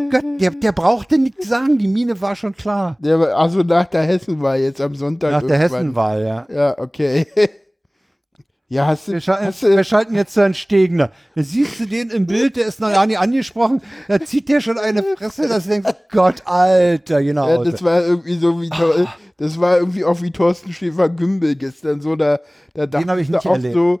Gott, der, der brauchte nichts sagen, die Mine war schon klar. Der, also nach der Hessenwahl jetzt am Sonntag. Nach der irgendwann. Hessenwahl, ja. Ja, okay. ja, hast du, Wir, scha hast wir du, schalten jetzt zu Herrn Stegner. Da siehst du den im Bild, der ist noch gar nicht angesprochen. Da zieht der schon eine Fresse, dass du denkst, Gott, Alter, genau. ja, das war irgendwie so wie, Thor- das war irgendwie auch wie Thorsten Schäfer-Gümbel gestern so, da, da dachte ich da auch erlebt. so,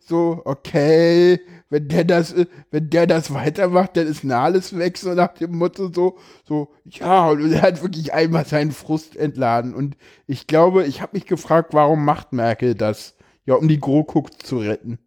so, okay, wenn der das, äh, wenn der das weitermacht, dann ist Nahles weg, so nach dem Motto so, so, ja, und er hat wirklich einmal seinen Frust entladen und ich glaube, ich habe mich gefragt, warum macht Merkel das? Ja, um die GroKo zu retten.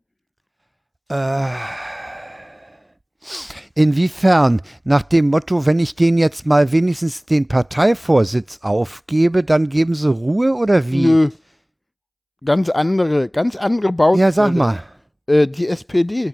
Inwiefern? Nach dem Motto, wenn ich denen jetzt mal wenigstens den Parteivorsitz aufgebe, dann geben sie Ruhe oder wie? Nö. Ganz andere, ganz andere Baustelle. Ja, sag mal. Äh, die SPD.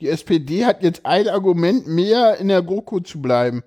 Die SPD hat jetzt ein Argument mehr, in der GroKo zu bleiben.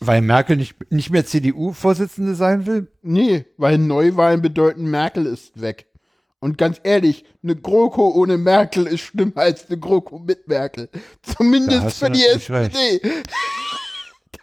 Weil Merkel nicht, nicht mehr CDU-Vorsitzende sein will? Nee, weil Neuwahlen bedeuten, Merkel ist weg. Und ganz ehrlich, eine GroKo ohne Merkel ist schlimmer als eine GroKo mit Merkel. Zumindest für die SPD.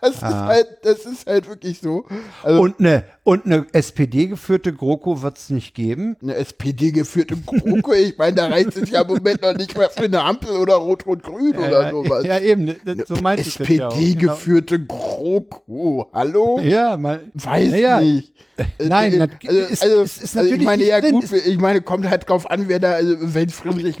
Das ist Ah. halt, das ist halt wirklich so. Also Und eine, und eine SPD-geführte GroKo wird es nicht geben. eine SPD-geführte GroKo, ich meine, da reicht es ja im Moment noch nicht mehr für eine Ampel oder Rot-Rot-Grün oder sowas. Ja, eben, das- so meinte ich das ja. SPD-geführte GroKo, hallo? Genau. Ja, mal, Weiß ja, nicht. Nein, Äh, nat- also, ist- also, ist- ist also ich meine, ja drin. gut, ich meine, kommt halt drauf an, wer da, also wenn Friedrich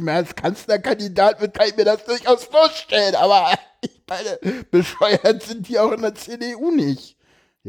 Merz Kanzlerkandidat wird, kann ich mir das durchaus vorstellen, aber ich meine, bescheuert sind die auch in der CDU nicht.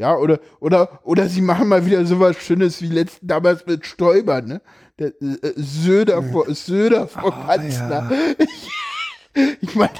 Ja, oder, oder, oder sie machen mal wieder sowas Schönes wie letzten damals mit Stoiber, ne? Der, äh, Söder vor, Söder vor Ah, Kanzler. Ich meine,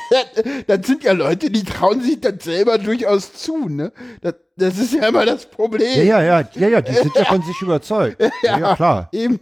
das, sind ja Leute, die trauen sich das selber durchaus zu, ne? Das, das ist ja immer das Problem. ja, ja, ja, ja, ja, die sind ja von sich überzeugt. Ja, ja klar. Eben.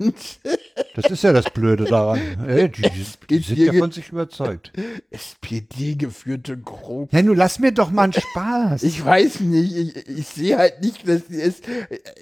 Das ist ja das Blöde daran. Die, die, die sind ja von sich überzeugt. SPD-geführte GroKo. Ja, nun lass mir doch mal einen Spaß. Ich weiß nicht, ich, ich sehe halt nicht, dass die es.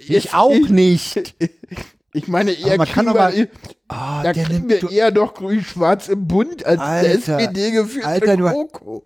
Ich auch nicht. Ich meine, eher man kann aber- wir, Ah, da der kriegen nimmt- wir eher doch grün-schwarz im Bund als der Alter, SPD-geführte Alter, du-.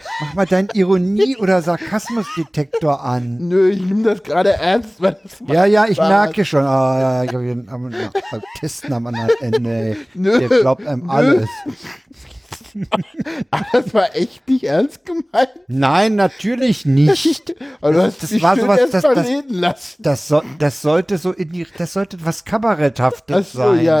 Mach mal deinen Ironie- oder Sarkasmusdetektor an. Nö, ich nehme das gerade ernst, weil das Ja, ja, ich Spaß. merke schon. Ah, ich habe hier einen am- Autisten am anderen Ende. ey. Nö, Der glaubt einem nö. alles. Aber das war echt nicht ernst gemeint. Nein, natürlich nicht. Das dich war sowas, das- das-. Das, so, das sollte so in die, das sollte was Kabaretthaftes Achso, sein. ja,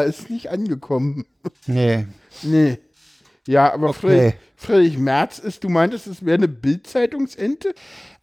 ist nicht angekommen. Nee. Nee. Ja, aber Okay. Friedrich, Friedrich Merz ist, du meintest, es wäre eine Bildzeitungsente?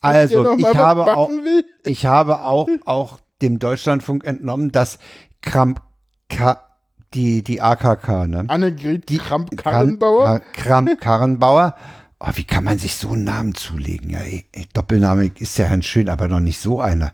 Also, ich habe auch, will? ich habe auch, auch dem Deutschlandfunk entnommen, dass Kramp, Ka, die, die AKK, ne? Annegret Kramp-Karrenbauer? Kramp Karrenbauer. Oh, wie kann man sich so einen Namen zulegen? Ja, ey, ey, Doppelname ist ja ganz schön, aber noch nicht so einer.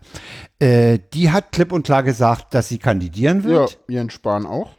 Äh, die hat klipp und klar gesagt, dass sie kandidieren Ja, wird. Jens Spahn auch.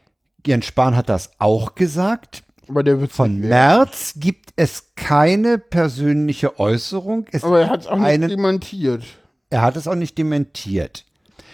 Jens Spahn hat das auch gesagt. Aber der wird Von März gibt es keine persönliche Äußerung. Es Aber er hat es auch nicht einen- dementiert. er hat es auch nicht dementiert.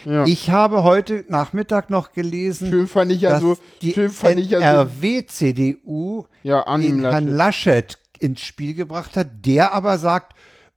Ja. Ich habe heute Nachmittag noch gelesen, schön fand ich ja dass so, die schön fand ich ja so, NRW-CDU ja, den Herrn Laschet. Laschet ins Spiel gebracht hat, der aber sagt,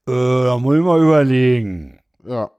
äh, da muss ich mal überlegen. Ja.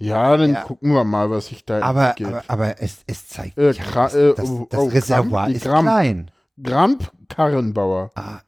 Ja, dann Ja. gucken wir mal, was sich da Aber, aber, aber es, es zeigt, Äh, ja, das, äh, das, oh, das oh, Reservoir Gramm- ist Gramm. klein. Gramp Karrenbauer. Ah,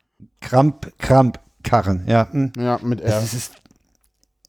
Kramp, Kramp, Karren, ja. hm. Ja, mit R. Das ist,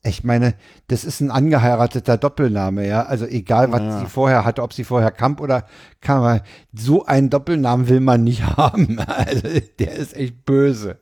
Ich meine, das ist ein angeheirateter Doppelname, ja. Also egal, was Ja. sie vorher hatte, ob sie vorher Kamp oder Kammer, so einen Doppelnamen will man nicht haben. Also der ist echt böse.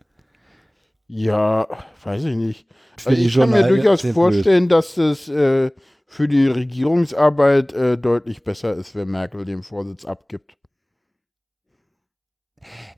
Ja, weiß ich nicht. Also ich kann mir durchaus sehr blöd. vorstellen, dass es äh, für die Regierungsarbeit äh, deutlich besser ist, wenn Merkel den Vorsitz abgibt.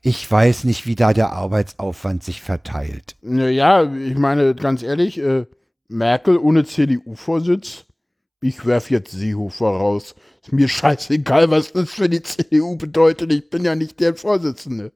Ich weiß nicht, wie da der Arbeitsaufwand sich verteilt. Naja, ich meine, ganz ehrlich, äh, Merkel ohne CDU-Vorsitz, ich werf jetzt Seehofer raus. Ist mir scheißegal, was das für die CDU bedeutet. Ich bin ja nicht der Vorsitzende.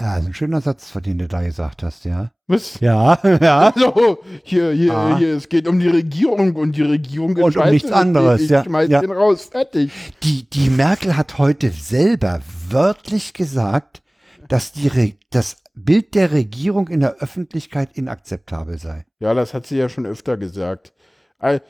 Ja, also ein schöner Satz, von dem du da gesagt hast, ja. Was? Ja, ja. Also, hier, hier, Ah. hier, es geht um die Regierung und die Regierung um entscheidet, nichts anderes, Ich, ja, schmeiß ja. den raus, fertig. Die, die Merkel hat heute selber wörtlich gesagt, dass die Re das Bild der Regierung in der Öffentlichkeit inakzeptabel sei. Ja, das hat sie ja schon öfter gesagt.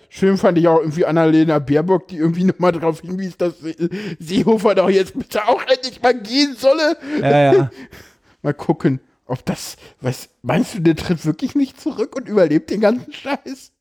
Schön fand ich auch irgendwie Annalena Baerbock, die irgendwie nochmal darauf hinwies, dass Se- Seehofer doch jetzt bitte auch endlich mal gehen solle. Ja, ja. Mal gucken, ob das, was, meinst du, der tritt wirklich nicht zurück und überlebt den ganzen Scheiß?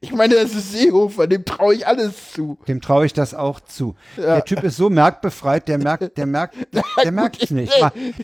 Ich meine, das ist Seehofer, dem traue ich alles zu. Dem traue ich das auch zu. Ja. Der Typ ist so merkbefreit, der merkt, der merkt, der merkt es nicht.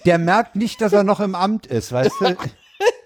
Der merkt nicht, dass er noch im Amt ist, weißt du?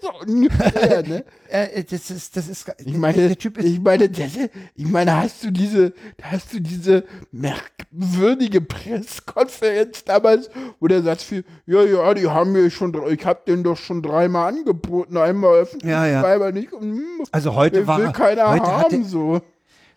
Ungefähr, ne? Äh, das ist, das ist, Ich meine, der Typ ist, ich meine, das, ich meine, hast du diese, hast du diese merkwürdige Pressekonferenz damals, wo der Satz fiel, ja, ja, die haben mir schon, ich hab den doch schon dreimal angeboten, einmal öffentlich, Ja, ja. zweimal nicht, hm, also heute war will er, keiner heute haben, so.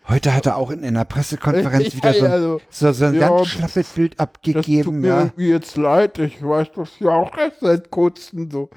heute hat er auch in einer Pressekonferenz Ja, wieder so, ja, ein- so. so, ein Ja, ganz pf, schlappes Bild Das tut abgegeben, mir ja. jetzt leid, ich weiß das ja auch erst seit kurzem so.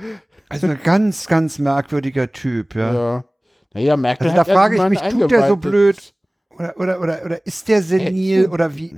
Also ein ganz, ganz merkwürdiger Typ, ja. Ja. Naja, Merkel Also da frage ich mich, tut der so blöd? Oder, oder, oder, oder ist der senil Äh, oder wie?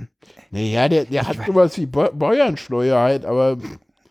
Naja, der, der hat sowas wie Bäuernschleuer halt, aber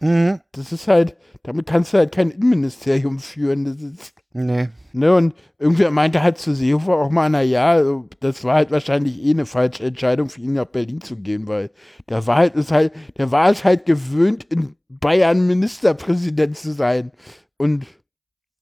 Mhm. das ist halt, damit kannst du halt kein Innenministerium führen. Das ist, Nee. ne, und irgendwer meinte halt zu Seehofer auch mal, na ja, also, das war halt wahrscheinlich eh eine falsche Entscheidung für ihn nach Berlin zu gehen, weil der war halt, ist halt, der war es halt gewöhnt, in Bayern Ministerpräsident zu sein. Und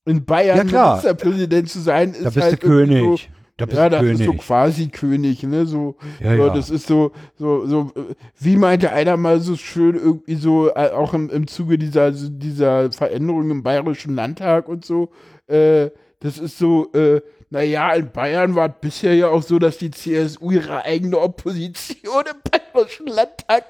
in Bayern Ja. Ministerpräsident zu sein, ist Da bist halt du irgendwie so, König. Da bist ja, du das ist so König. quasi König, ne? So, Ja, ja. das ist so, so, so, wie meinte einer mal so schön, irgendwie so, äh, auch im, im Zuge dieser, dieser Veränderung im Bayerischen Landtag und so, äh, das ist so, äh, naja, in Bayern war es bisher ja auch so, dass die CSU ihre eigene Opposition im Bayerischen Landtag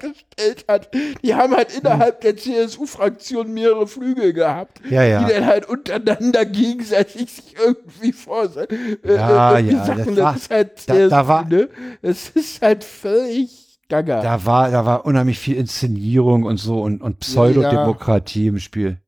gestellt hat. Die haben halt Hm. innerhalb der CSU-Fraktion mehrere Flügel gehabt, Ja, ja. die dann halt untereinander gegenseitig sich irgendwie vor äh, Ja, äh, ja, Sachen, das das, ist halt da- CSU, da war- ne? Es ist halt völlig gaga. Da war, da war unheimlich viel Inszenierung und so und, und Pseudodemokratie im Spiel.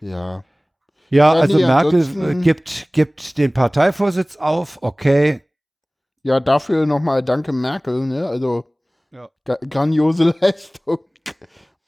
ja. Ja, Ja, also nee, Merkel äh, gibt, gibt den Parteivorsitz auf, okay. Ja, dafür nochmal danke Merkel, ne? Also Ja. gra- grandiose Leistung.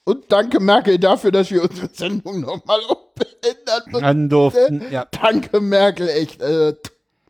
Und danke Merkel dafür, dass wir unsere Sendung nochmal umändern durften, ja. Danke Merkel, echt. Äh,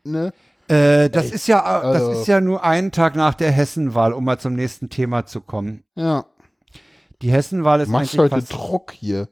ne? Äh, das ist ja, das also- ist ja nur ein Tag nach der Hessenwahl, um mal zum nächsten Thema zu kommen. Ja. Die Hessenwahl ist machst eigentlich heute Druck hier.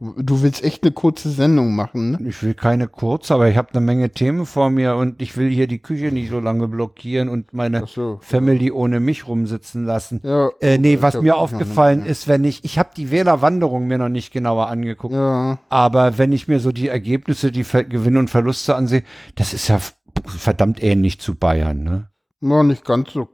Du, du willst echt eine kurze Sendung machen, ne? Ich will keine kurz, aber ich habe eine Menge Themen vor mir und ich will hier die Küche nicht so lange blockieren und meine so. Family ohne mich rumsitzen lassen. Ja. Äh, nee, was Ja, mir ja, aufgefallen ja. ist, wenn ich, ich habe die Wählerwanderung mir noch nicht genauer angeguckt, Ja. aber wenn ich mir so die Ergebnisse, die Ver Gewinne und Verluste ansehe, das ist ja verdammt ähnlich zu Bayern, ne? Noch nicht ganz so.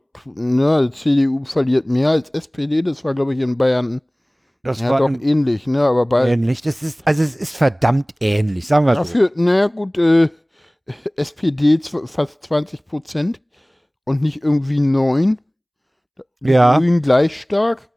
Ne, die CDU verliert mehr als SPD. Das war, glaube ich, in Bayern Das ja, war doch ähnlich, ne? Aber bei, ähnlich. Das ist, also es ist verdammt ähnlich, sagen wir so. Dafür, naja, gut, äh, SPD fast 20 Prozent und nicht irgendwie 9. Die Ja. Grünen gleich stark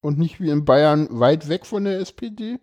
und nicht wie in Bayern weit weg von der SPD.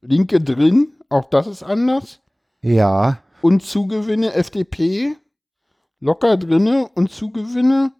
Linke drin, auch das ist anders. Ja. Und Zugewinne FDP locker drinne und Zugewinne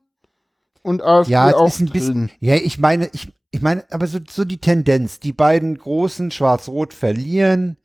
und AfD Ja, auch ist ein drin. bisschen. Ja, ich meine, ich, ich meine, aber so, so die Tendenz. Die beiden großen Schwarz-Rot verlieren,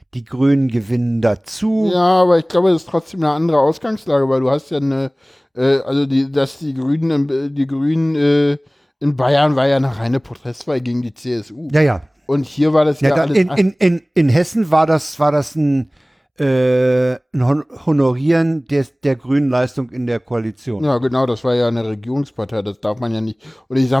die Grünen gewinnen dazu. Ja, aber ich glaube, das ist trotzdem eine andere Ausgangslage, weil du hast ja eine, äh, also die, dass die Grünen, die Grünen äh, in Bayern war ja eine reine Protestwahl gegen die CSU. ja. ja. Und hier war das ja, ja da, alles in, in, in, in Hessen war das, war das ein, äh, ein Honorieren des, der grünen Leistung in der Koalition. Ja, genau, das war ja eine Regierungspartei, das darf man ja nicht. Und ich sag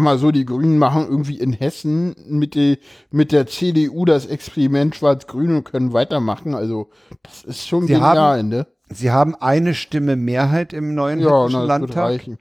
mal so, die Grünen machen irgendwie in Hessen mit, die, mit der CDU das Experiment Schwarz-Grün und können weitermachen. Also, das ist schon Sie genial, haben- ne? Sie haben eine Stimme Mehrheit im neuen Ja, hessischen na, das wird Landtag. reichen.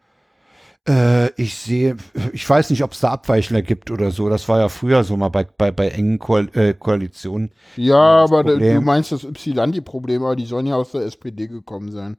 Äh, ich sehe, ich weiß nicht, ob es da Abweichler gibt oder so. Das war ja früher so mal bei, bei, bei engen Koal äh, Koalitionen. Ja, aber Problem- du meinst das Ypsilanti-Problem, aber die sollen ja aus der SPD gekommen sein.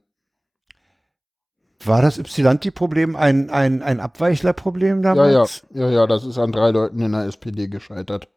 War das Ypsilanti-Problem ein, ein, ein Abweichler-Problem Ja, ja, damals? ja, ja, das ist an drei Leuten in der SPD gescheitert.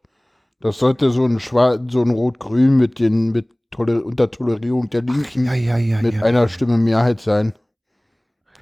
Das sollte so ein Schwar so ein Rot-Grün mit den, mit Toler unter Tolerierung der Linken Ja, ja, ja. mit ja. einer Stimme Mehrheit sein.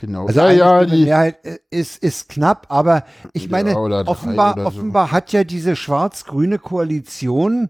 Genau. Also ja, die, Mehrheit äh, ist, ist knapp, aber ich meine, offenbar, so. offenbar hat ja diese schwarz-grüne Koalition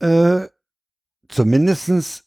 äh, zumindestens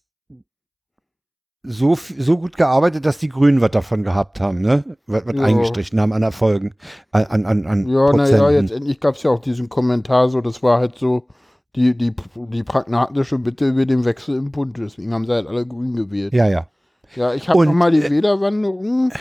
so, so gut gearbeitet, dass die Grünen was davon gehabt haben, ne? Was, was Ja. eingestrichen haben an Erfolgen, an, an, an, ja, naja, jetzt endlich gab es ja auch diesen Kommentar, so, das war halt so die, die, die pragmatische Bitte über den Wechsel im Bund. Deswegen haben sie halt alle Grün gewählt. Ja, ja. Ja, ich habe Und, noch mal die Wählerwanderung.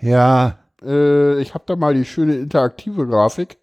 Ja, Äh, ich habe da mal die schöne interaktive Grafik.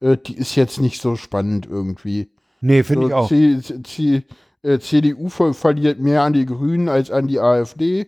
Äh, die ist jetzt nicht so spannend irgendwie. nee, finde So, ich auch. C, C, äh, CDU ver verliert mehr an die Grünen als an die AfD.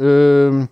Ähm,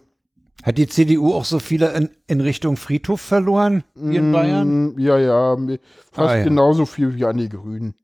Hat die CDU auch so viele in, in Richtung Friedhof verloren wie in Bayern? mm, Ja, ja, mi- fast Ah, ja. genauso viel wie an die Grünen.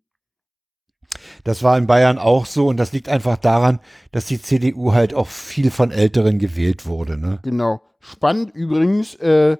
Das war in Bayern auch so und das liegt einfach daran, dass die CDU halt auch viel von Älteren gewählt wurde. Ne? Genau. Spannend übrigens, äh,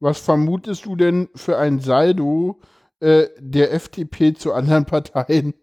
was vermutest du denn für ein Saldo äh, der FDP zu anderen Parteien?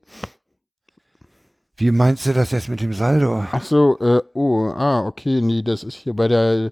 Wie meinst du das jetzt mit dem Saldo? Ach so, äh, oh, ah, okay, nee, das ist hier bei der,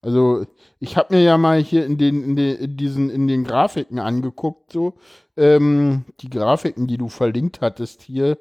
also ich habe mir ja mal hier in den, in den, in diesen, in den Grafiken angeguckt, so, ähm, die Grafiken, die du verlinkt hattest hier,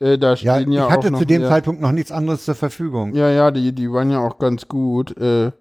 äh, da Ja, stehen ich ja, hatte auch noch zu dem Zeitpunkt noch nichts anderes zur Verfügung. Ja, ja, die, die waren ja auch ganz gut, äh,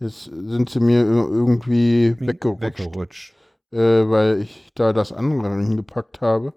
jetzt sind sie mir ir- irgendwie weggerutscht, Weggerutscht. Äh, weil ich da das andere hingepackt habe.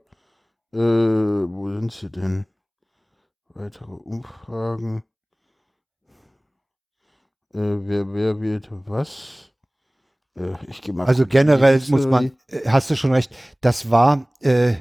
Äh, wo sind sie denn? Weitere Umfragen. Äh, wer, wer wählt was? Äh, ich gehe mal. Also generell muss man, äh, hast du schon recht, das war äh,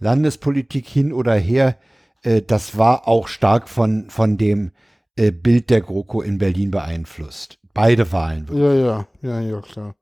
Landespolitik hin oder her, äh, das war auch stark von, von dem äh, Bild der GroKo in Berlin beeinflusst. Beide Wahlen. wirklich. Ja, ja, ja, ja, klar.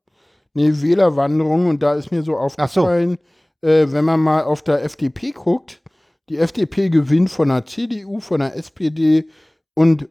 Nee, Wählerwanderung und da ist mir so aufgefallen, äh, wenn man mal auf der FDP guckt, die FDP gewinnt von der CDU, von der SPD und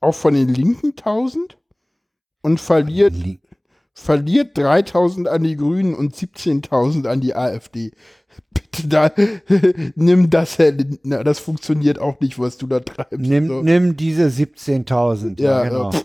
auch von den Linken 1000 und verliert, Li- verliert 3000 an die Grünen und 17.000 an die AfD. Bitte da, nimm das, Herr Lindner, das funktioniert auch nicht, was du da treibst. Nimm, so. nimm diese 17.000. Ja, Ja, genau. pff,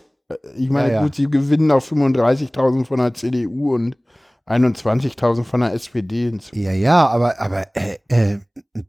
ich meine, Ja, ja. gut, sie gewinnen auf 35.000 von der CDU und 21.000 von der SPD hinzu. Ja, ja, aber, aber äh, äh,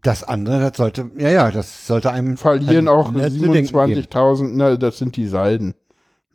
das andere, das sollte, ja, ja, das sollte einem Verlieren auch Lindner zu denken geben. 27.000, ne, das sind die Salden.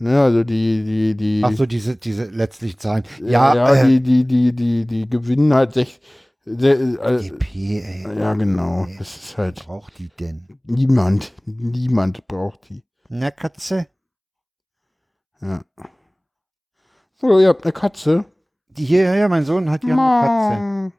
Ne, also die, die, die, Ach so, diese, diese letztlich Zahlen. ja, Ja, ja äh, die, die, die, die, die gewinnen halt sech, se, äh, FDP, ey. ja, genau. Ey, Das ist halt, braucht die denn? niemand, niemand braucht die. Na, Katze? Ja. So, ihr habt eine Katze. Die hier, ja, ja, mein Sohn hat hier eine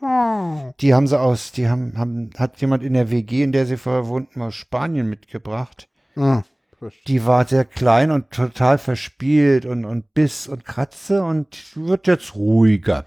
Katze. Die haben sie aus, die haben, haben, hat jemand in der WG, in der sie vorher wohnten, aus Spanien mitgebracht. Ah, verstehe. Die war sehr klein und total verspielt und, und biss und kratze und wird jetzt ruhiger.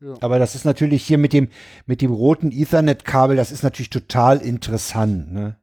Ja. Aber das ist natürlich hier mit dem, mit dem roten Ethernet-Kabel, das ist natürlich total interessant. Ne?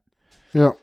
Ja.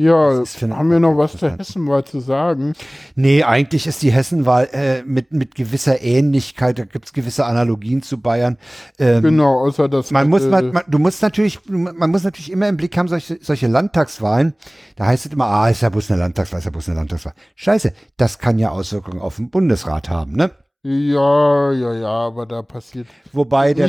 Ja, haben wir noch was zur. Hessenwahl zu sagen? Nee, eigentlich ist die Hessenwahl äh, mit, mit gewisser Ähnlichkeit, da gibt es gewisse Analogien zu Bayern. Ähm, Genau, außer dass Man muss, äh, man, man, du musst natürlich, man muss natürlich immer im Blick haben, solche, solche Landtagswahlen. Da heißt es immer, ah, ist ja bloß eine Landtagswahl, ist ja bloß eine Landtagswahl. Scheiße, das kann ja Auswirkungen auf den Bundesrat haben, ne? Ja, ja, ja, aber da passiert. Wobei der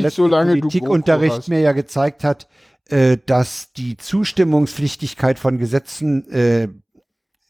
letzte du Politikunterricht mir ja gezeigt hat, äh, dass die Zustimmungspflichtigkeit von Gesetzen äh,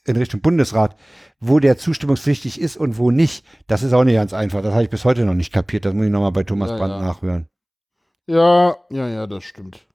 in Richtung Bundesrat, wo der zustimmungspflichtig ist und wo nicht, das ist auch nicht ganz einfach. Das habe ich bis heute noch nicht kapiert. Das muss ich nochmal bei Thomas Ja, Brandt ja. nachhören. Ja, ja, ja, das stimmt.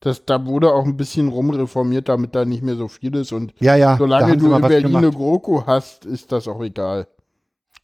Das, da wurde auch ein bisschen rumreformiert, damit da nicht mehr so viel ist. Und Ja, ja. solange du in Berlin eine. GroKo hast, ist das auch egal.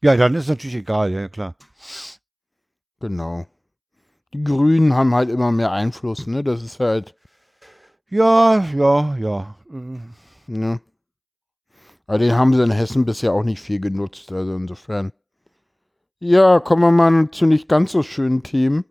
Ja, dann ist natürlich egal, ja klar. Genau. Die Grünen haben halt immer mehr Einfluss, ne? Das ist halt, Ja, ja, ja. ne? Aber den haben sie in Hessen bisher auch nicht viel genutzt, also insofern. Ja, kommen wir mal zu nicht ganz so schönen Themen.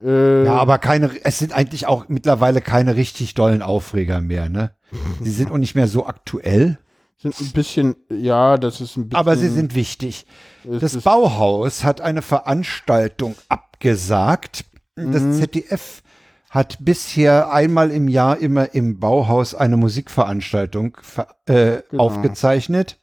Äh, Ja, aber keine, es sind eigentlich auch mittlerweile keine richtig dollen Aufreger mehr, ne? Sie sind auch nicht mehr so aktuell, sind ein bisschen, ja, das ist ein bisschen. aber sie sind wichtig. Das Bauhaus hat eine Veranstaltung abgesagt. Das Mhm. ZDF hat bisher einmal im Jahr immer im Bauhaus eine Musikveranstaltung ver- äh, Genau. aufgezeichnet.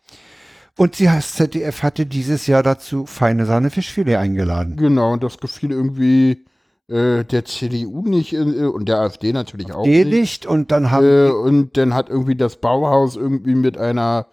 Und sie, das ZDF hatte dieses Jahr dazu feine Sahne Fischfilet eingeladen. Genau, und das gefiel irgendwie äh, der CDU nicht äh, und der AfD natürlich auch nicht. nicht und dann haben Äh, und dann hat irgendwie das Bauhaus irgendwie mit einer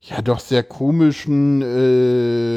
ja doch sehr komischen äh,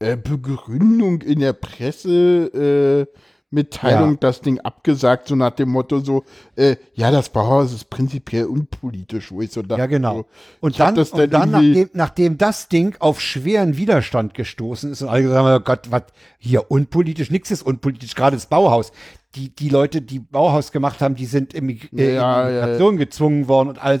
äh, Begründung in der Presse äh, Mitteilung Ja. das Ding abgesagt, so nach dem Motto so, äh, ja, das Bauhaus ist prinzipiell unpolitisch, wo ich so dachte, Ja, genau. so, Und dann, das und dann nachdem, nachdem das Ding auf schweren Widerstand gestoßen ist und alle gesagt haben, oh Gott, was hier unpolitisch, nichts ist unpolitisch, gerade das Bauhaus. Die, die Leute, die Bauhaus gemacht haben, die sind in, äh, Ja, ja. Gezwungen worden und all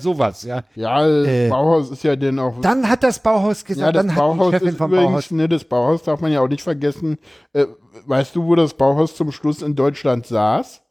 sowas, ja. ja, das Äh, Bauhaus ist ja dann auch Dann hat das Bauhaus Ja, gesagt, das dann Bauhaus hat die Chefin ist vom übrigens, Bauhaus. ne, das Bauhaus darf man ja auch nicht vergessen. Äh, weißt du, wo das Bauhaus zum Schluss in Deutschland saß?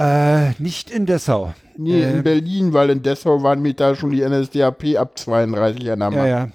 Äh, nicht in Dessau. Nee, Äh. in Berlin, weil in Dessau waren mit da schon die NSDAP ab 32 an der Ja, Macht. ja.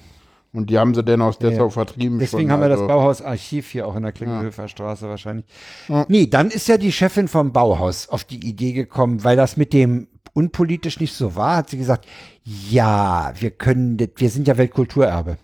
Und die haben sie dann aus Ja, Dessau ja. vertrieben. Deswegen schon, haben wir das also. Bauhaus-Archiv hier auch in der Klingelhöfer Straße wahrscheinlich. Ja. Nee, dann ist ja die Chefin vom Bauhaus auf die Idee gekommen, weil das mit dem unpolitisch nicht so war, hat sie gesagt, ja, wir können, das- wir sind ja Weltkulturerbe.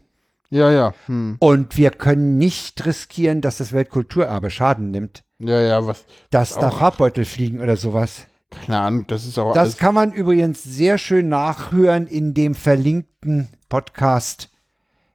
Ja, ja. Hm. Und wir können nicht riskieren, dass das Weltkulturerbe Schaden nimmt, Ja, ja, was. dass da Farbbeutel fliegen oder sowas. Keine Ahnung, das ist auch Das kann man übrigens sehr schön nachhören in dem verlinkten Podcast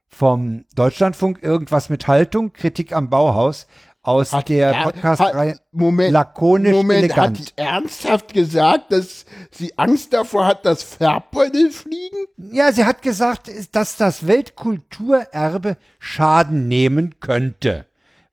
vom Deutschlandfunk, irgendwas mit Haltung, Kritik am Bauhaus, aus Hat der er- Podcast-Reihe Moment, Lakonisch Moment, elegant. hat ernsthaft gesagt, dass sie Angst davor hat, dass Farbbeutel fliegen? Ja, sie hat gesagt, dass das Weltkulturerbe Schaden nehmen könnte,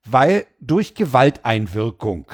weil durch Gewalteinwirkung.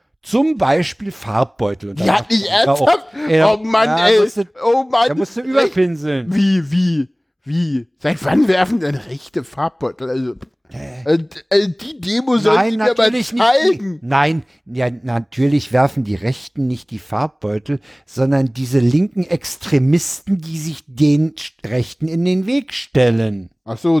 Zum Beispiel Farbbeutel. Und hat nicht ich, ernsthaft? ja, oh Mann, ja, ey. Musste, oh Mann. da musst du überpinseln. Wie, wie, wie? Seit wann werfen denn rechte Farbbeutel? Also, äh, äh, die Demo soll Nein, sie mir mal nicht. zeigen. Nein, ja, natürlich werfen die Rechten nicht die Farbbeutel, sondern diese linken Extremisten, die sich den Rechten in den Weg stellen. Ach so,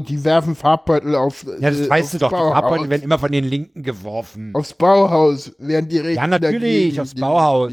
die werfen Farbbeutel auf. Ja, das äh, weißt du doch, die Farbbeutel Bauhaus. werden immer von den Linken geworfen. Aufs Bauhaus werden die Rechten Ja, natürlich, aufs Bauhaus.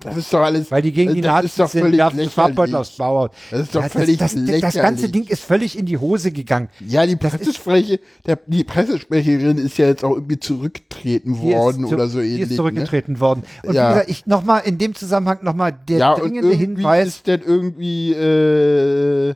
Das ist doch alles. Weil die gegen die das Nazis ist doch sind, die Farbbeutel lächerlich. aufs Bauhaus. Das ist doch Ja, völlig das, das, das ganze. Ding ist völlig in die Hose gegangen. Ja, die Das Pressespreche, der, die Pressesprecherin ist ja jetzt auch irgendwie zurückgetreten Die worden zu- oder so Die ähnlich. ist ne? zurückgetreten worden. Und Ja. wie gesagt, ich nochmal in dem Zusammenhang nochmal der Ja, und dringende irgendwie Hinweis. ist das irgendwie, äh,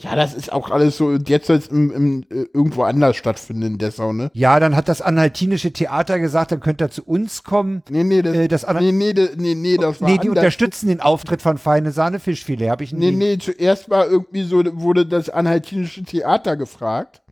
ja, das ist auch alles so, jetzt soll es im, im, äh, irgendwo anders stattfinden in Dessau, ne? Ja, dann hat das Anhaltinische Theater gesagt, dann könnt ihr zu uns kommen. Nee, nee, das, Äh, das nee, nee, nee, nee, das war Nee, die anders. unterstützen den Auftritt von Feine Sahne Fischfilet, habe ich Nee, nie. nee, zuerst war irgendwie so, wurde das Anhaltinische Theater gefragt.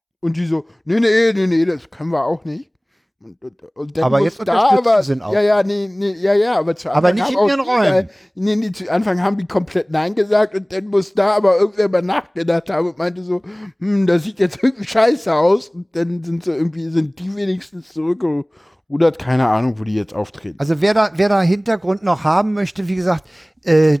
Und die so, nee, nee, nee, nee, das können wir auch nicht. Und, und, Aber jetzt unterstützen sie ihn auch. Ja, ja, nee, nee, ja, ja, aber zu Aber Anfang nicht haben in auch ihren die, Räumen. äh, Nee, nee, zu Anfang haben die komplett Nein gesagt und dann muss da aber irgendwer mal nachgedacht haben und meinte so, hm, das sieht jetzt irgendwie scheiße aus. Und dann sind sie irgendwie, sind die wenigstens zurückgerudert. Keine Ahnung, wo die jetzt auftreten. Also wer da, wer da Hintergrund noch haben möchte, wie gesagt, äh,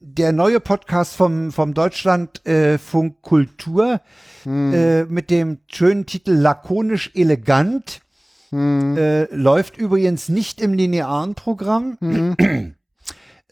der neue Podcast vom, vom Deutschlandfunk äh, Funk Kultur äh, mit dem schönen Titel Lakonisch elegant äh, läuft übrigens nicht im linearen Programm.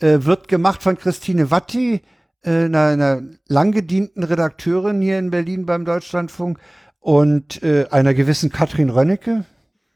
äh, wird gemacht von Christine Watti, äh, einer, einer langgedienten Redakteurin hier in Berlin beim Deutschlandfunk und äh, einer gewissen Katrin Rönnecke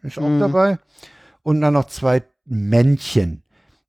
ist auch dabei und dann noch zwei Männchen.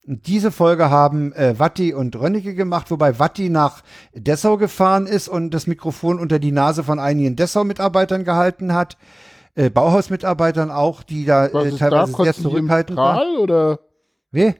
Und diese Folge haben äh, Watti und Rönnecke gemacht, wobei Watti nach Dessau gefahren ist und das Mikrofon unter die Nase von einigen Dessau-Mitarbeitern gehalten hat. Äh, Bauhausmitarbeitern auch, die da äh, ist da? teilweise sehr zurückhaltend waren. Oder Wie?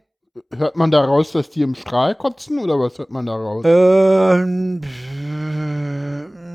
hört man da raus, dass die im Strahl kotzen oder was hört man da raus? Ähm,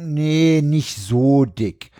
nee, nicht so dick.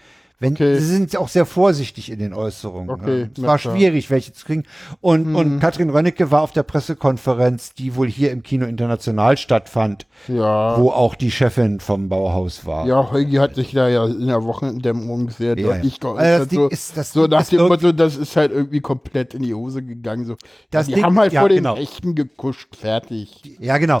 Wenn, Okay. Sie sind auch sehr vorsichtig in den Äußerungen. Okay, ne? Es war schwierig, welche zu kriegen. Und, Mhm. und Katrin Rönnecke war auf der Pressekonferenz, die wohl hier im Kino International stattfand, ja. wo auch die Chefin vom Bauhaus war. Ja, Heugi hat sich da ja in der Wochendämmerung sehr Ja, deutlich ja. geäußert. Also so, ist- das so nach dem Motto, das ist halt irgendwie komplett in die Hose gegangen. So. Das die Ding- haben halt ja, vor den genau. Rechten gekuscht, fertig. Ja, genau.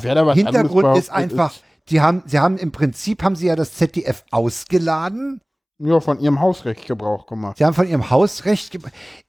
Hintergrund ist einfach, ist- sie haben, sie haben im Prinzip haben sie ja das ZDF ausgeladen. Ja, von ihrem Hausrecht Gebrauch gemacht. Sie haben von ihrem Hausrecht. ge-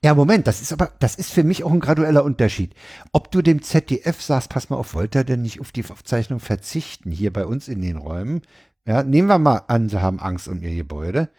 Ja, Moment, das ist aber, das ist für mich auch ein gradueller Unterschied. Ob du dem ZDF sagst, pass mal auf, wollt ihr denn nicht auf die Aufzeichnung verzichten, hier bei uns in den Räumen? Ja, nehmen wir mal an, sie haben Angst um ihr Gebäude.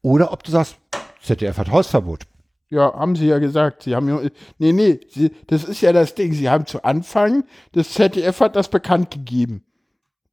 Oder ob du sagst, ZDF hat Hausverbot. Ja, haben sie ja gesagt. Sie haben ja, nee, nee, sie, das ist ja das Ding. Sie haben zu Anfang, das ZDF hat das bekannt gegeben.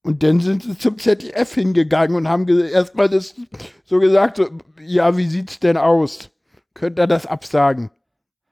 Und dann sind sie zum ZDF hingegangen und haben erstmal das so gesagt, so, ja, wie sieht's denn aus? Könnt ihr das absagen?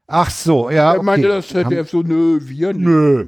Ach so, ja. Dann meinte okay. das ZDF so, nö, wir nicht. nö.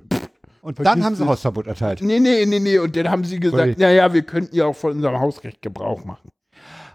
Und dann haben sie. Hausverbot erteilt. Nee, nee, nee, nee. Und dann haben sie gesagt, naja, wir könnten ja auch von unserem Hausrecht Gebrauch machen.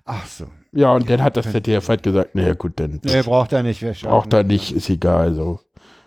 Ach so. Ja, und dann hat das ZDF halt gesagt, naja, gut, dann Nee, braucht er nicht. Braucht er nicht, ist egal, so.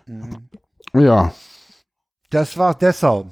Mhm. Ja, Das war Dessau.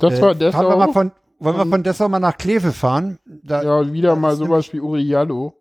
Das Äh, war fahren wir mal von, wollen wir von Dessau mal nach Kleve fahren? Da, ja. Ja, wieder mal sowas wie Uriallo.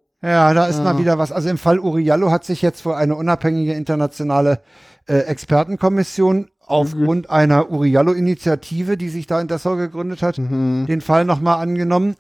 da ist Ja. mal wieder was. Also im Fall Uriallo hat sich jetzt wohl eine unabhängige internationale äh, Expertenkommission aufgrund einer Uriallo-Initiative, die sich da in Dessau gegründet hat, Mhm. den Fall nochmal angenommen.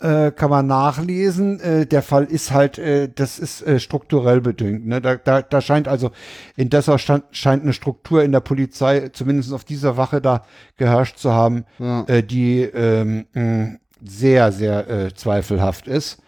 Äh, kann man nachlesen. Äh, der Fall ist halt, äh, das ist äh, strukturell bedingt. Ne? Da, da, da scheint also, in Dessau stand, scheint eine Struktur in der Polizei, zumindest auf dieser Wache da geherrscht zu haben, Ja. äh, die ähm, mh, sehr, sehr äh, zweifelhaft ist,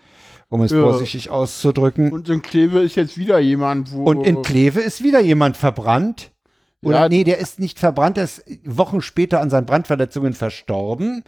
um es Ja. vorsichtig auszudrücken. Und in Kleve ist jetzt wieder jemand, wo. Und in Kleve ist wieder jemand verbrannt. Oder Ja. nee, der ist nicht verbrannt, der ist Wochen später an seinen Brandverletzungen verstorben.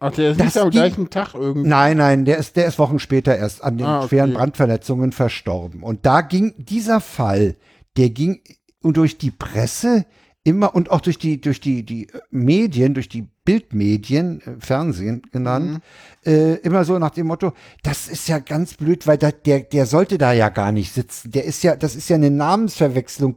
Ach, der ist nicht am gleichen Tag irgendwie. Nein, nein, der ist, der ist Wochen später erst an den Ah, okay. schweren Brandverletzungen verstorben. Und da ging dieser Fall, der ging und durch die Presse immer und auch durch die, durch die, die Medien, durch die Bildmedien, äh, Fernsehen genannt, Mhm. äh, immer so nach dem Motto, das ist ja ganz blöd, weil da, der, der sollte da ja gar nicht sitzen. Der ist ja, das ist ja eine Namensverwechslung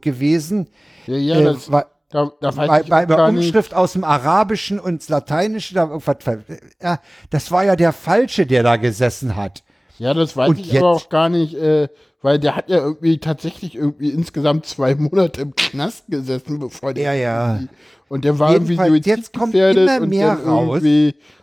gewesen. Ja, ja, äh, das, weil- da, da bei, bei der gar nicht. Umschrift aus dem Arabischen und ins Lateinische, da irgendwas, ver- ja, das war ja der Falsche, der da gesessen hat. Ja, das weiß Und ich jetzt- aber auch gar nicht, äh, weil der hat ja irgendwie tatsächlich irgendwie insgesamt zwei Monate im Knast gesessen, bevor der. Ja, ja. Und der war Jedenfalls, irgendwie jetzt kommt immer mehr raus.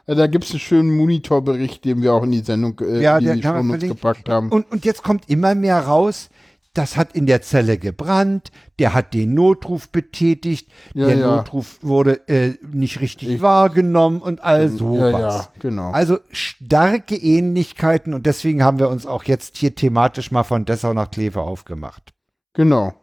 Also da gibt es einen schönen Monitorbericht, den wir auch in die Sendung äh, Ja, in die verlinken. gepackt haben. Und, und jetzt kommt immer mehr raus, das hat in der Zelle gebrannt, der hat den Notruf betätigt, Ja, der ja. Notruf wurde äh, nicht richtig Ich- wahrgenommen und all sowas. ja, ja, genau. Also starke Ähnlichkeiten und deswegen haben wir uns auch jetzt hier thematisch mal von Dessau nach Kleve aufgemacht. Genau.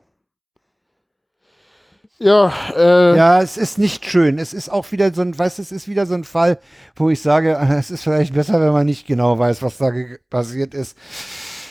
Ja, äh, Ja, es ist nicht schön. Es ist auch wieder so ein, weißt du, es ist wieder so ein Fall, wo ich sage, es ist vielleicht besser, wenn man nicht genau weiß, was da passiert ist.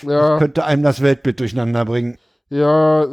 Ja, Könnte einem das Weltbild durcheinander bringen. ja,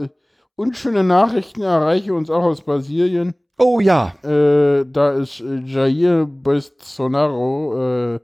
unschöne Nachrichten erreichen uns auch aus Brasilien. Oh ja, Äh, da ist äh, Jair Bolsonaro äh,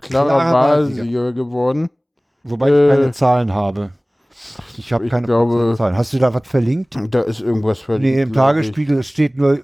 klarer Wahlsieger geworden. wobei Äh, ich keine Zahlen habe. Ich habe keine glaube- Zahlen. Hast du da was verlinkt? Da ist irgendwas verlinkt. Nee, im glaub ich. Tagesspiegel steht nur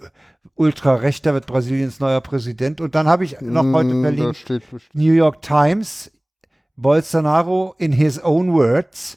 ultrarechter wird Brasiliens neuer Präsident. Und dann habe ich noch heute Mm, Da verlinkt. New York Times, Bolsonaro in his own words.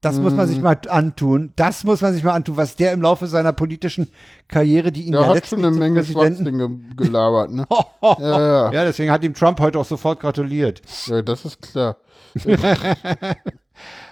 Das muss man Mhm. sich mal antun. Das muss man sich mal antun, was der im Laufe seiner politischen Karriere, die ihn Der ja hat schon eine Menge. Schwachsinn ge gelabert, ne? ja, ja, Ja, deswegen hat ihm Trump heute auch sofort gratuliert. ja, das ist klar.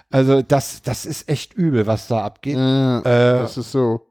Also das, das ist echt übel, was da abgeht. Ja, Äh, das ist so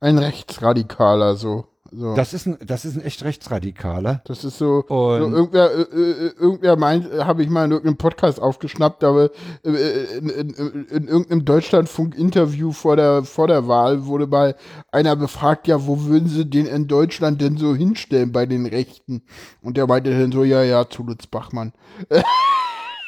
ein Rechtsradikaler, so. So. das, ist ein, das ist ein echt Rechtsradikaler. Das ist so, so irgendwer, äh, äh, irgendwer meint, äh, habe ich mal in irgendeinem Podcast aufgeschnappt, aber äh, äh, in, in, in, in irgendeinem Deutschlandfunk-Interview vor der, vor der Wahl wurde mal einer befragt, ja, wo würden sie den in Deutschland denn so hinstellen bei den Rechten? Und der meinte dann so, ja, ja, zu Lutz Bachmann.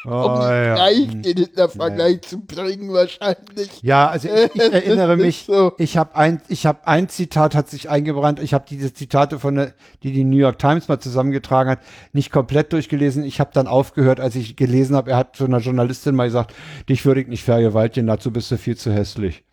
um Oh, die ja. gleich Hm. den Hitler-Vergleich zu bringen, wahrscheinlich. Ja, also ich, ich erinnere mich, so. ich habe ein, ich habe ein Zitat hat sich eingebrannt. Ich habe diese Zitate von der, die die New York Times mal zusammengetragen hat, nicht komplett durchgelesen. Ich habe dann aufgehört, als ich gelesen habe. Er hat zu einer Journalistin mal gesagt, dich würde ich nicht vergewaltigen, dazu bist du viel zu hässlich.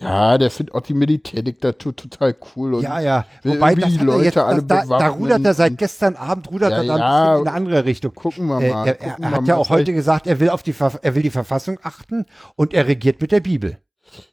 Ja, der findet auch die Militärdiktatur total cool. Und Ja, ja. Wobei das die er Leute jetzt, alle da, da rudert er seit gestern Abend rudert Ja, er da ein ja. in eine andere Richtung. Gucken wir Äh, mal. er gucken er wir hat ja auch heute gesagt, er will auf die er will die Verfassung achten und er regiert mit der Bibel.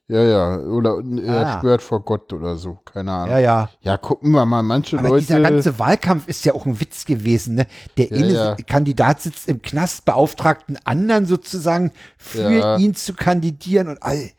Ja, ja. Oder er Ah. schwört vor Gott oder so. Keine Ahnung. Ja, ja. Ja, gucken wir mal. Manche Aber Leute. dieser ganze Wahlkampf ist ja auch ein Witz gewesen. Ne? Der Ja, ja. Kandidat sitzt im Knast, beauftragt einen anderen sozusagen für Ja. ihn zu kandidieren und all.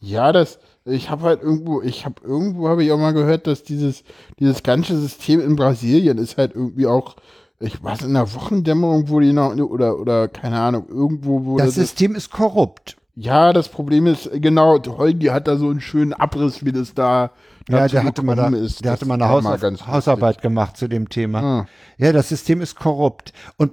Ja, das, ich habe halt irgendwo, ich habe irgendwo habe ich auch mal gehört, dass dieses, dieses ganze System in Brasilien ist halt irgendwie auch, ich weiß, in der Wochendämmerung wurde die noch, oder, oder, keine Ahnung, irgendwo wurde Das System ist korrupt. ja, das Problem ist, genau, Holgi hat da so einen schönen Abriss, wie das da, Ja, der hatte mal, da, ist. der Das hatte mal eine war Hausar ganz lustig. Hausarbeit gemacht zu dem Thema. Ah. Ja, das System ist korrupt. Und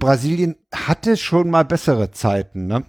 Brasilien hatte schon mal bessere Zeiten, ne?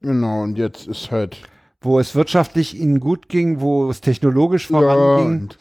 Genau, und jetzt ist halt, wo es wirtschaftlich ihnen gut ging, wo es technologisch ja, voranging. und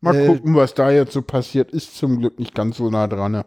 mal Äh, gucken, was da jetzt so passiert, ist zum Glück nicht ganz so nah dran, ne?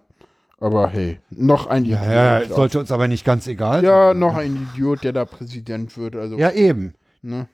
Aber hey, noch ein Ja, Idiot. ja, sollte uns aber nicht ganz egal Ja, sein. noch ein Idiot, der da Präsident wird. Also, Ja, eben. ne?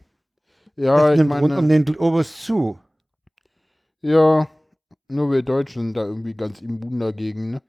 Ja, Das ich nimmt rund um meine, den Globus zu. ja, nur wir Deutschen sind da irgendwie ganz immun dagegen, ne?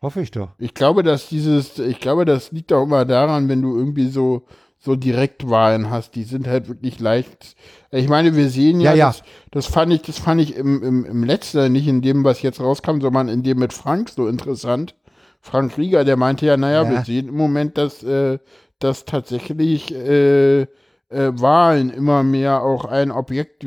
Hoffe ich doch. Ich glaube, dass dieses, ich glaube, das liegt auch immer daran, wenn du irgendwie so, so Direktwahlen hast, die sind halt wirklich leicht. Ich meine, wir sehen ja, Ja, ja. Das, das fand ich, das fand ich im, im, im letzten, nicht in dem, was jetzt rauskam, sondern in dem mit Frank so interessant. Frank Rieger, der meinte ja, naja, Ja. wir sehen im Moment, dass, äh, dass tatsächlich äh, äh, Wahlen immer mehr auch ein Objekt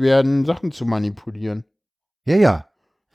werden, Sachen zu manipulieren. Ja, ja.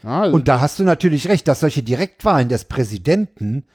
Ja, also Und da hast du natürlich recht, dass solche Direktwahlen des Präsidenten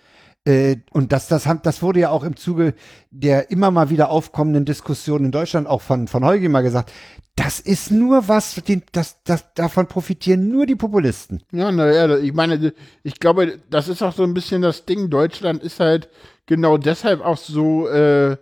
und das, das, das wurde ja auch im Zuge der immer mal wieder aufkommenden Diskussion in Deutschland auch von, von Heugi mal gesagt, das ist nur was, den, das, das, davon profitieren nur die Populisten. Ja, naja, ich meine, ich glaube, das ist auch so ein bisschen das Ding. Deutschland ist halt genau deshalb auch so äh,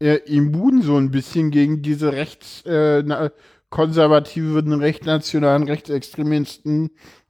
äh, immun so ein bisschen gegen diese rechts äh, konservativen,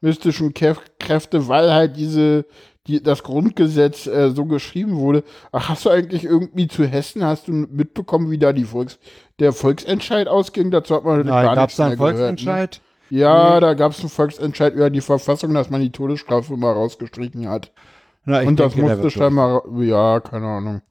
mystischen Käf Kräfte, weil halt diese die, das Grundgesetz äh, so geschrieben wurde. Ach, hast du eigentlich irgendwie zu Hessen, hast du mitbekommen, wie da die Volks, der Volksentscheid ausging? Dazu hat man Nein, gar gab nichts es da mehr einen gehört, ne? Volksentscheid? Ja, da gab es einen Volksentscheid über die Verfassung, dass man die Todesstrafe mal rausgestrichen hat. Na, ich Und das musste scheinbar, ja, keine Ahnung.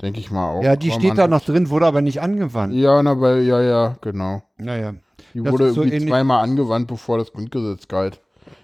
Denke ich mal auch. Ja, die steht da noch drin, wurde aber nicht angewandt. Ja, na, weil, ja, ja, genau. Naja. Die Das wurde so irgendwie zweimal angewandt, bevor das Grundgesetz galt.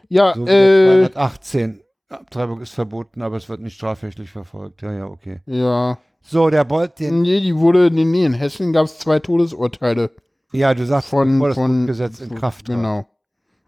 Ja, So äh, 218. Abtreibung ist verboten, aber es wird nicht strafrechtlich verfolgt. Ja, ja, okay. ja. So, der Bolt, den, Nee, die wurde, nee, nee, in Hessen gab es zwei Todesurteile. ja, du sagst, Von, bevor das von, Grundgesetz in Kraft war. Genau.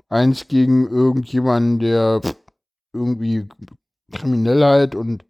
Eins gegen irgendjemanden, der irgendwie kriminell halt und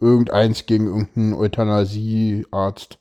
irgendeins gegen irgendeinen Euthanasiearzt.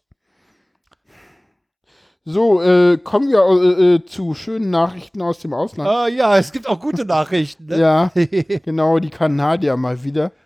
So, äh, kommen wir äh, äh, zu schönen Nachrichten aus dem Ausland. Ah, ja, es gibt auch gute Nachrichten. Ne? Ja, genau, die Kanadier mal wieder.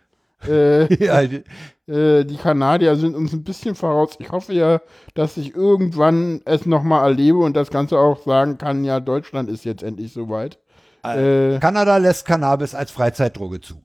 Äh, ja, die- äh, die Kanadier sind uns ein bisschen voraus. Ich hoffe ja, dass ich irgendwann es nochmal erlebe und das Ganze auch sagen kann, ja, Deutschland ist jetzt endlich soweit. Äh, Kanada lässt Cannabis als Freizeitdroge zu.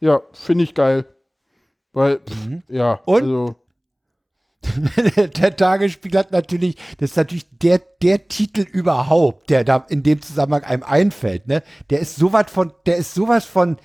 ja, finde ich geil. Weil, pff, ja, Und? also, der Tagesspiegel hat natürlich, das ist natürlich der, der Titel überhaupt, der da in dem Zusammenhang einem einfällt, ne? Der ist sowas von, der ist sowas von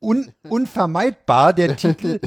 un, unvermeidbar, der Titel,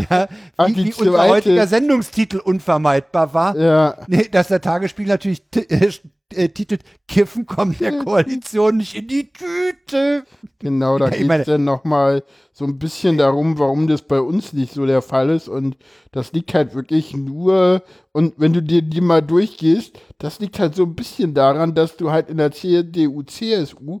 ja, Ach, wie, wie unser heutiger Sendungstitel unvermeidbar war. ja, Nee, dass der Tagesspiegel natürlich t- äh, titelt, Kiffen kommt der Koalition nicht in die Tüte. genau, da geht es dann nochmal so ein bisschen darum, warum das bei uns nicht so der Fall ist. Und das liegt halt wirklich nur, und wenn du dir die mal durchgehst, das liegt halt so ein bisschen daran, dass du halt in der CDU, CSU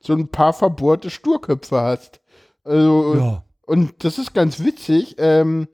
so ein paar verbohrte Sturköpfe hast. Also, Ja. und das ist ganz witzig. Ähm,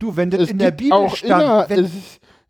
Du, wenn das es in der Bibel stand, wenn,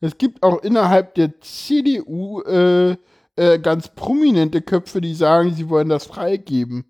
es, gibt auch innerhalb der CDU äh, äh, ganz prominente Köpfe, die sagen, sie wollen das freigeben.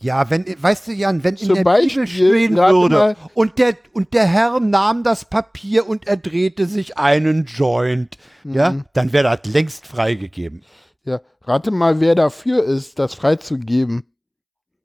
Ja, wenn, weißt du, Jan, wenn in Zum der Beispiel, Bibel stehen würde und der, und der Herr nahm das Papier und er drehte sich einen Joint, Mhm. ja, dann wäre das längst freigegeben. Ja, rate mal, wer dafür ist, das freizugeben.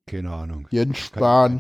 Keine Ahnung. Jens Spahn.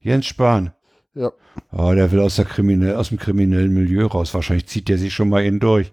Jens Spahn. Ja. Oh, der will aus, der kriminell, aus dem kriminellen Milieu raus. Wahrscheinlich zieht der sich schon mal in durch.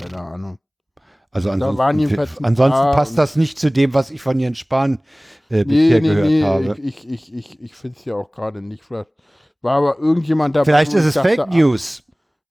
Keine Ahnung. Also ansonsten, ein ansonsten passt das nicht zu dem, was ich von Jens Spahn äh, bisher nee, gehört nee, habe. ich, ich, ich, ich, finde es ja auch gerade nicht. Vielleicht war aber irgendjemand dabei. Vielleicht ist es dachte, Fake ah, News.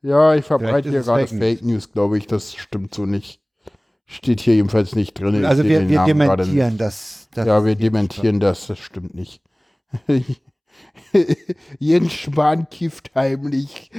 Ja, ich verbreite hier gerade Fake Fake, News, glaube ich. Das stimmt so nicht. Steht hier jedenfalls nicht drin. Ich Also wir, wir dementieren das. das Ja, wir dementieren das. Das stimmt nicht. Jens Spahn kifft heimlich.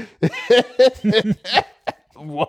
Wow.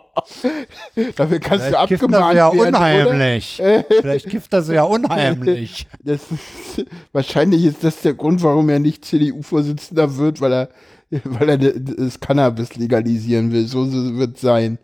Dafür kannst du Vielleicht kifft das abgemahnt ja werden, unheimlich. Vielleicht kifft das ja unheimlich. Das ist, wahrscheinlich ist das der Grund, warum er nicht CDU-Vorsitzender wird, weil er, weil er das Cannabis legalisieren will. So wird es sein.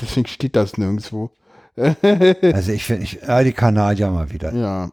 Deswegen steht das nirgendwo. Also ich finde, ja, die Kanadier mal wieder. Ja.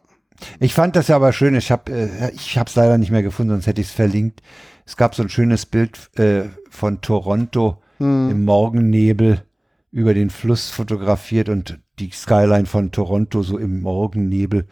Ich fand das ja aber schön. Ich habe äh, ich habe es leider nicht mehr gefunden, sonst hätte ich es verlinkt. Es gab so ein schönes Bild äh, von Toronto im Morgennebel über den Fluss fotografiert und die Skyline von Toronto so im Morgennebel.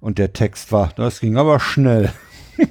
Und der Text war, das ging aber schnell.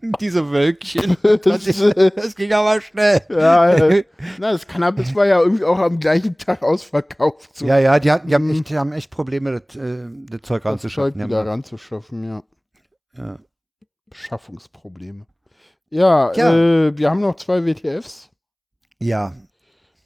Diese Wölkchen. Das, das ging aber schnell. ja na, das Cannabis war ja irgendwie auch am gleichen Tag ausverkauft. So Ja, ja, die, hatten, die, haben, echt, die haben echt Probleme, das, äh, das Zeug das Zeug ranzuschaffen. Die haben- wieder ranzuschaffen, ja. Ja. Beschaffungsprobleme. Ja, Ja. Äh, wir haben noch zwei WTFs. ja,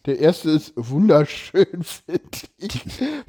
Der erste ist wunderschön, finde ich.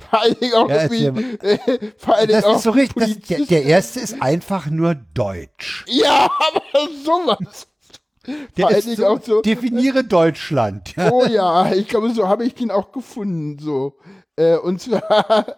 Vor allen Dingen auch, Ja, irgendwie, äh, vor allen Dingen das auch ist so richtig. Das, der, der erste ist einfach nur deutsch. Ja, aber sowas. Der Vor allen ist Dingen so, auch so, definiere Deutschland. Oh ja, ich glaube, so habe ich den auch gefunden, so. Äh, und zwar,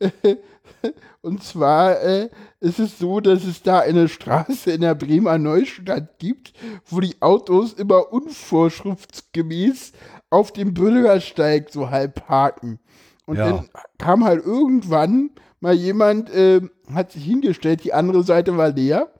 und zwar äh, ist es so, dass es da eine Straße in der Bremer Neustadt gibt, wo die Autos immer unvorschriftsgemäß auf dem Bürgersteig so halb parken. Und Ja. dann kam halt irgendwann mal jemand, äh, hat sich hingestellt, die andere Seite war leer,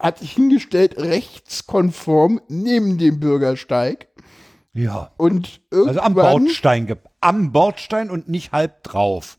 hat sich hingestellt, rechtskonform neben dem Bürgersteig. ja. Und Also am Bordstein. Am Bordstein und nicht halb drauf.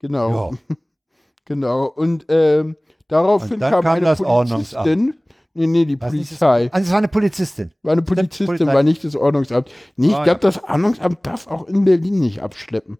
Genau, genau. Und ähm, daraufhin Und dann kam, kam eine. Polizistin. Nee, nee, die Was nicht Polizei. Also es war eine Polizistin. War eine Polizistin, Polizei. war nicht das Ordnungsamt. Nee, ich Ah, glaube, das Ordnungsamt darf auch in Berlin nicht abschleppen.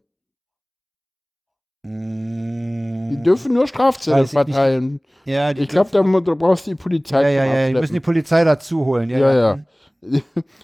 Die Mm, dürfen nur Strafzettel Weiß ich verteilen. ja, die Ich glaube, da, brauchst du die Polizei ja, ja, ja, die müssen die Abschleppen. Polizei dazu holen. Ja, Ja, ja.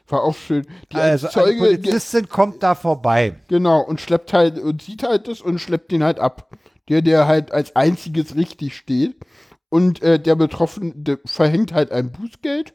War auch schön. Die Also als eine Zeuge, Polizistin kommt da vorbei. Genau, und schleppt halt und sieht halt das und schleppt den halt ab. Der, der halt als einziges richtig steht. Und äh, der Betroffene der verhängt halt ein Bußgeld.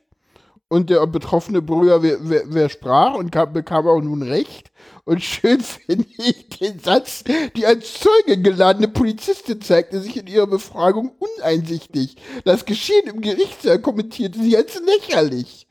Und der betroffene Bürger, wer, wer, wer sprach und kam, bekam auch nun Recht. Und schön finde ich den Satz, die als Zeuge geladene Polizistin zeigte sich in ihrer Befragung uneinsichtig. Das Geschehen im Gerichtssaal kommentierte sie als lächerlich.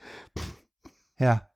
Ja.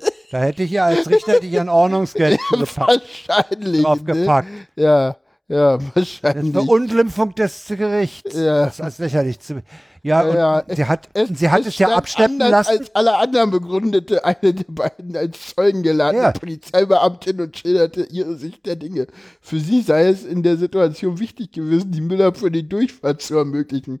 Da hätte ich ja als Richter dich an Ordnungsgeld gepackt, Wahrscheinlich. Ne? draufgepackt. Ja, ja, wahrscheinlich. eine Unglimpfung des Gerichts. Ja. Das ist als lächerlich zu. Ja, und Ja, sie hat, sie hat es, ja stand abschleppen lassen. als alle anderen begründete eine der beiden als Zeugen geladene Ja. Polizeibeamtin und schilderte ihre Sicht der Dinge. Für sie sei es in der Situation wichtig gewesen, die Müller für die Durchfahrt zu ermöglichen.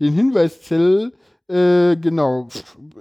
Den Hinweiszettel, äh, genau,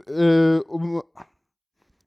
äh, um,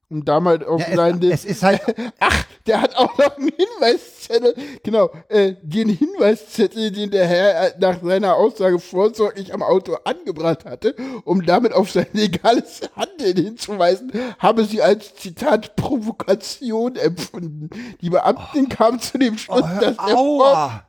um damals auf Ja, seine es, es ist halt, Ach, der hat auch noch einen Hinweiszettel. Genau, äh, den Hinweiszettel, den der Herr äh, nach seiner Aussage vorsorglich am Auto angebracht hatte, um damit auf sein legales Handeln hinzuweisen, habe sie als Zitat Provokation empfunden. Die Beamtin kam zu dem Schluss, oh, dass der aua.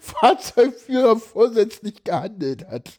Fahrzeugführer vorsätzlich gehandelt hat.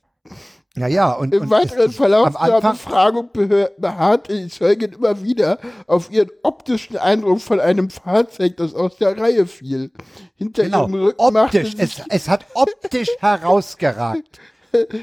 Ja, ja, und, Im und weiteren Verlauf der Befragung beharrte die Zeugin immer wieder auf ihren optischen Eindruck von einem Fahrzeug, das aus der Reihe fiel. Hinter genau, ihrem Rücken machte optisch, sich es, es hat optisch herausgeragt.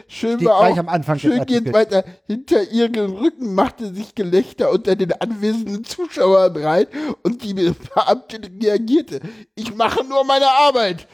schön war auch, am schön geht weiter. Hinter ihrem Rücken machte sich Gelächter unter den anwesenden Zuschauern breit und die Beamtin reagierte. Ich mache nur meine Arbeit.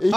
Ich,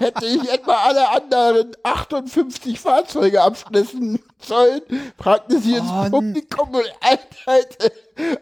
hätte ich etwa alle anderen 58 Fahrzeuge abschließen sollen, fragte sie ins Oh, Publikum und Einheit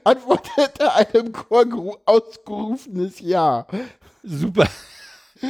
antwortete einem Chor ausgerufenes Ja. Super.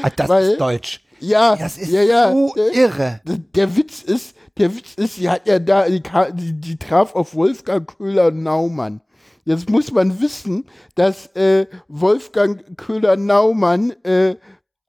Ah, das Weil- ist Deutsch. Ja, Das ist ja, ja. so der, irre. der Witz ist, der Witz ist, sie hat ja da, die, die, die traf auf Wolfgang Köhler-Naumann. Jetzt muss man wissen, dass äh, Wolfgang Köhler-Naumann äh,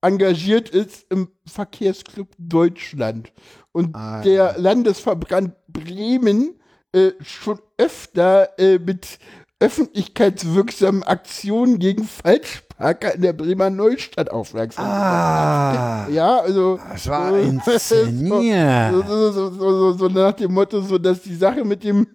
engagiert ist im Verkehrsclub Deutschland. Und Ah, der Landesverband Bremen äh, schon öfter äh, mit öffentlichkeitswirksamen Aktionen gegen Falschparker in der Bremer Neustadt aufmerksam Ah, ja, also. das war so- inszeniert. So, so, so, so, so, so nach dem Motto, so dass die Sache mit dem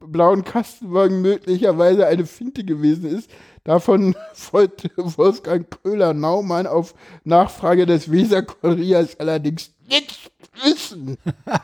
blauen Kastenwagen möglicherweise eine Finte gewesen ist. Davon wollte Wolfgang Köhler-Naumann auf Nachfrage des Weser-Kuriers allerdings nichts wissen.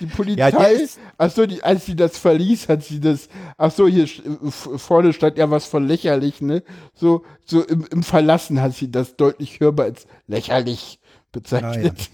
Die Polizei, Ja, ist- achso, die, als sie das verließ, hat sie das, achso, hier f- vorne stand ja was von lächerlich, ne? So, so im, im Verlassen hat sie das deutlich hörbar als lächerlich bezeichnet.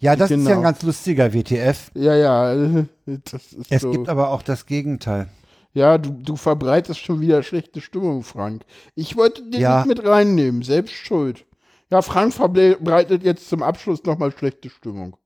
Ja, das ist ja Genau. ein ganz lustiger WTF. Ja, ja, äh, das ist Es so. gibt aber auch das Gegenteil. Ja, du, du verbreitest schon wieder schlechte Stimmung, Frank. Ich wollte den Ja. nicht mit reinnehmen, selbst schuld. Ja, Frank verbreitet jetzt zum Abschluss nochmal schlechte Stimmung.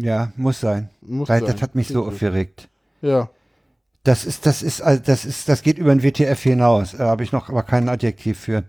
Ja, muss sein. Muss Weil sein. das hat mich so aufgeregt. Ja. Das ist, das ist, also das ist, das geht über den WTF hinaus. Da habe ich noch aber kein Adjektiv für.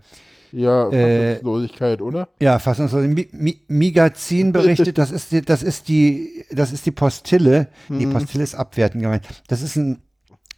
Ja, Äh, Fassungslosigkeit, oder? Ja, fassungslos. Mi Mi Migazin berichtet, das ist die, das ist die, das ist die Postille. Die Mhm. Postille ist abwertend gemeint. Das ist ein,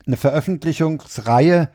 eine Veröffentlichungsreihe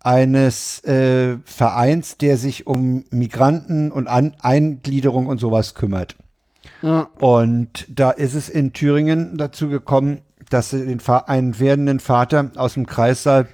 eines äh, Vereins, der sich um Migranten und An Eingliederung und sowas kümmert. Ja. Und da ist es in Thüringen dazu gekommen, dass sie den einen werdenden Vater aus dem Kreissaal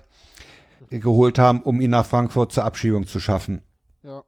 geholt haben, um ihn nach Frankfurt zur Abschiebung zu schaffen. ja.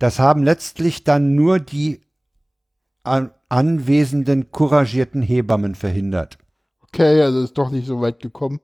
Das haben letztlich dann nur die an anwesenden, couragierten Hebammen verhindert. Okay, also ist doch nicht so weit gekommen.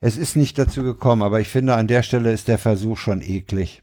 Es ist nicht dazu gekommen, aber ich finde, an der Stelle ist der Versuch schon eklig.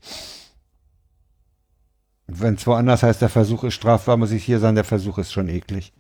Wenn es woanders heißt, der Versuch ist strafbar, muss ich hier sagen, der Versuch ist schon eklig.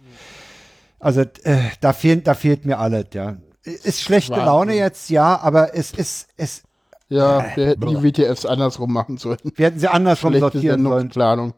Also äh, da, fehlt, da fehlt mir alles, ja. Ist schlechte Wahnsinn. Laune jetzt, ja, aber es ist, es, Ja, Äh, wir hätten die WTFs andersrum machen sollen. wir hätten sie andersrum Schlechte sortieren sollen.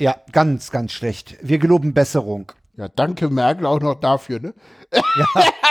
Ja, ganz, ganz schlecht. Wir geloben Besserung. Ja, danke Merkel auch noch dafür, ne?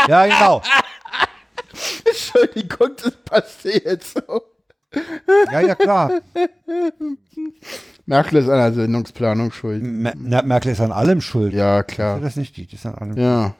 Ja, genau. Entschuldigung, das passt jetzt so. Ja, ja, klar. Merkel ist an der Sendungsplanung schuld. Mer Mer- Merkel ist an allem schuld. Ja, Ist klar. das nicht die? die ist an allem. Ja.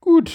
Gut.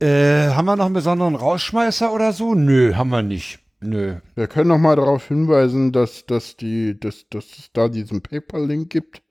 Äh, haben wir noch einen besonderen Rausschmeißer oder so? Nö, haben wir nicht. Nö. Wir können noch mal darauf hinweisen, dass, dass, die, dass, dass es da diesen PayPal-Link gibt,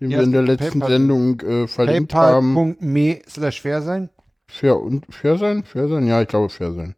den Ja, wir in der letzten PayPal- Sendung äh, verlinkt haben. PayPal.me slash fair sein. Fair und fair sein? Fair sein? Ja, ich glaube fair sein.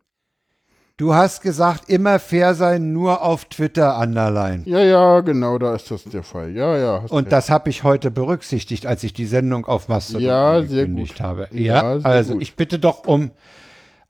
Du hast gesagt, immer fair sein, nur auf Twitter, Underline. Ja, ja, genau, da ist das der Fall. Ja, ja. Und recht. das habe ich heute berücksichtigt, als ich die Sendung auf Mastodon Ja, gut. habe. Ja, Ja, also gut. ich bitte doch um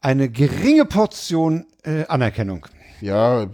eine geringe Portion äh, Anerkennung. Ja,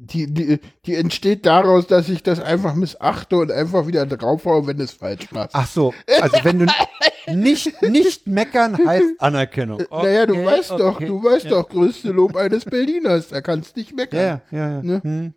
die, die, die entsteht daraus, dass ich das einfach missachte und einfach wieder draufhaue, wenn es falsch macht. Ach so, also wenn du nicht, nicht meckern heißt Anerkennung. naja, du Okay, weißt doch, okay. du weißt doch, größte Lob eines Berliners, da kannst nicht meckern. Ja, ja, ja. Ne? Hm.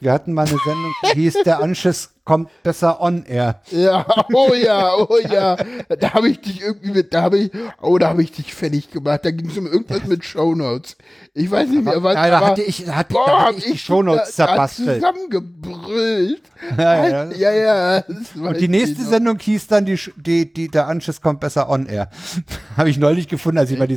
Wir hatten mal eine Sendung, die hieß Der Anschiss kommt besser on air. Ja, oh ja, oh ja. Da habe ich dich irgendwie mit, da habe ich, oh, da habe ich dich fertig gemacht. Da ging es um irgendwas mit Shownotes. Ich weiß nicht mehr, was, Ja, da hatte ich, da hatte, boah, da hatte ich die Shownotes da, da zerbastelt. zusammengebrüllt. Ja, ja. ja, ja. Und die ich nächste noch. Sendung hieß dann, die, die, die, der Anschiss kommt besser on air. Habe ich neulich gefunden, als ich mal die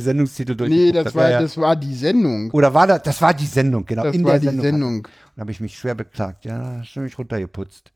Sendungstitel Nee, durchgeguckt das habe. war, Ja, das war die Sendung. Oder war das, das war die Sendung, genau. Das in war der die Sendung. Sendung. Da habe ich mich schwer beklagt. Ja, hast du mich runtergeputzt.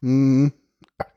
Hm.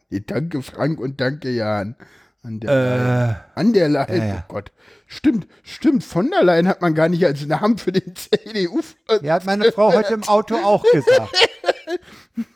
Nee, danke Frank und danke Jan. An der Äh, Leyen. An der Leyen, ja, ja. oh Gott. Stimmt, stimmt. Von der Leyen hat man gar nicht als Namen für den CDU. ja, hat meine Frau heute im Auto auch gesagt.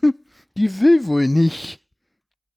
Die will wohl nicht.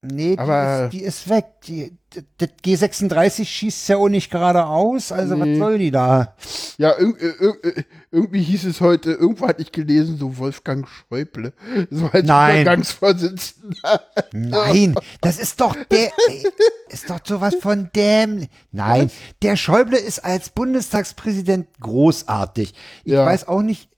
Nee, die, ist, die ist weg. Die, das G36 schießt ja auch nicht geradeaus. Also Nee. was soll die da? Ja, irg irg irgendwie hieß es heute, irgendwo hatte ich gelesen, so Wolfgang Schäuble, so als Nein. Übergangsvorsitzender. Nein, das ist doch der, ey, ist doch sowas von dem. Nein, der Schäuble ist als Bundestagspräsident großartig. Ich Ja. weiß auch nicht,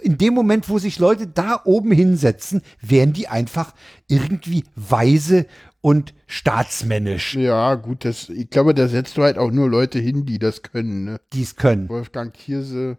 in dem Moment, wo sich Leute da oben hinsetzen, werden die einfach irgendwie weise und staatsmännisch, Ja, gut, das, ich glaube, da setzt du halt auch nur Leute hin, die das können, ne? die es können. Wolfgang Thierse.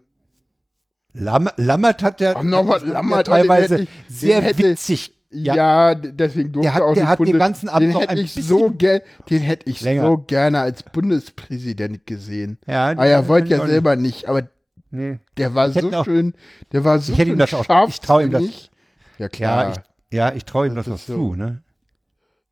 Lam Lammert hat ja, Ach, nochmal, hat ja Lammert, teilweise den hätte ich- sehr den hätte- witzig. Ja, d- deswegen durfte hat- auch der nicht hat den Bundes- ganzen Abend den hätte ich so den hätte ich länger. so gerne als Bundespräsident gesehen. Ja, ah, er wollte ja auch selber nicht, aber Nee. der war so auch- schön, der war so Ich hätte ihm schön das auch- ich trau ihm das- scharfsinnig. Ja, Ja, klar. ich, ja, ich traue ihm das, Das noch ist so. zu, ne?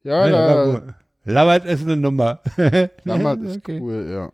Ja, da, Lammert ist eine Nummer. Lammert ist Okay. cool, ja.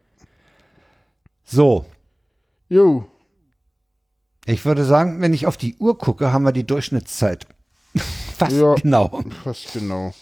So, Jo, ich würde sagen, wenn ich auf die Uhr gucke, haben wir die Durchschnittszeit. Fast Ja. genau. fast genau.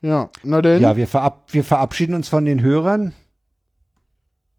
Ja, na denn, Ja, wir, verab wir verabschieden uns von den Hörern.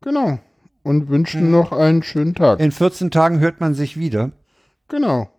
genau. Und Mhm. wünschen noch einen schönen Tag. In 14 Tagen hört man sich wieder. Genau,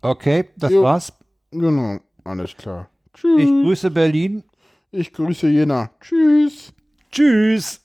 Okay, das Jo. war's. genau. Alles klar. Ich Tschüss. grüße Berlin. Ich grüße Jena. Tschüss. Tschüss.